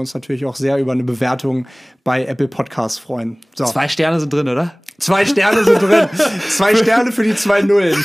uns natürlich auch sehr über eine Bewertung bei Apple Podcasts freuen. So. Zwei Sterne sind drin, oder? Zwei Sterne sind drin. Zwei Sterne für die zwei Nullen.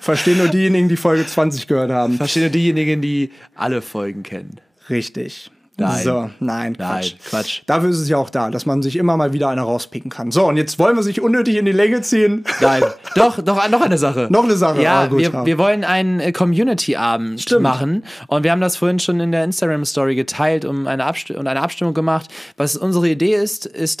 Verstehen nur diejenigen, die Folge 20 gehört haben. Verstehen nur diejenigen, die alle Folgen kennen. Richtig. Nein. So, nein, Quatsch. Nein, Quatsch. Dafür ist es ja auch da, dass man sich immer mal wieder eine rauspicken kann. So, und jetzt wollen wir sich unnötig in die Länge ziehen. Nein. doch, doch, noch eine Sache. Noch eine Sache. Ja, ah, gut, wir, ja. wir wollen einen äh, Community-Abend machen. Und wir haben das vorhin schon in der Instagram-Story geteilt um eine und eine Abstimmung gemacht. Was unsere Idee ist, ist,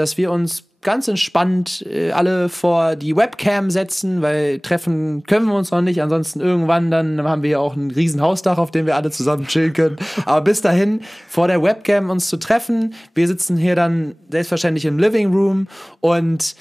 dass wir uns ganz entspannt äh, alle vor die Webcam setzen, weil treffen können wir uns noch nicht. Ansonsten irgendwann dann haben wir ja auch ein riesen Hausdach, auf dem wir alle zusammen chillen können. Aber bis dahin vor der Webcam uns zu treffen. Wir sitzen hier dann selbstverständlich im Living Room und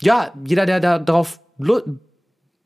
ja, jeder, der da drauf blub,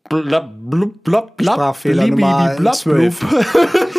blub, blub, blub, Sprachfehler Nummer 12.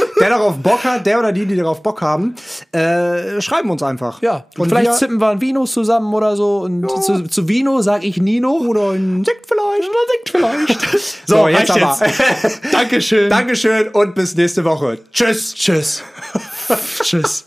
der darauf Bock hat, der oder die, die darauf Bock haben, äh, schreiben uns einfach. Ja, und, und vielleicht wir, zippen wir ein Vino zusammen oder so. Und ja. zu, zu, Vino sag ich Nino. Oder ein Sekt vielleicht. Oder ein Sekt vielleicht. so, so jetzt aber. Dankeschön. Dankeschön und bis nächste Woche. Tschüss. Tschüss. Tschüss.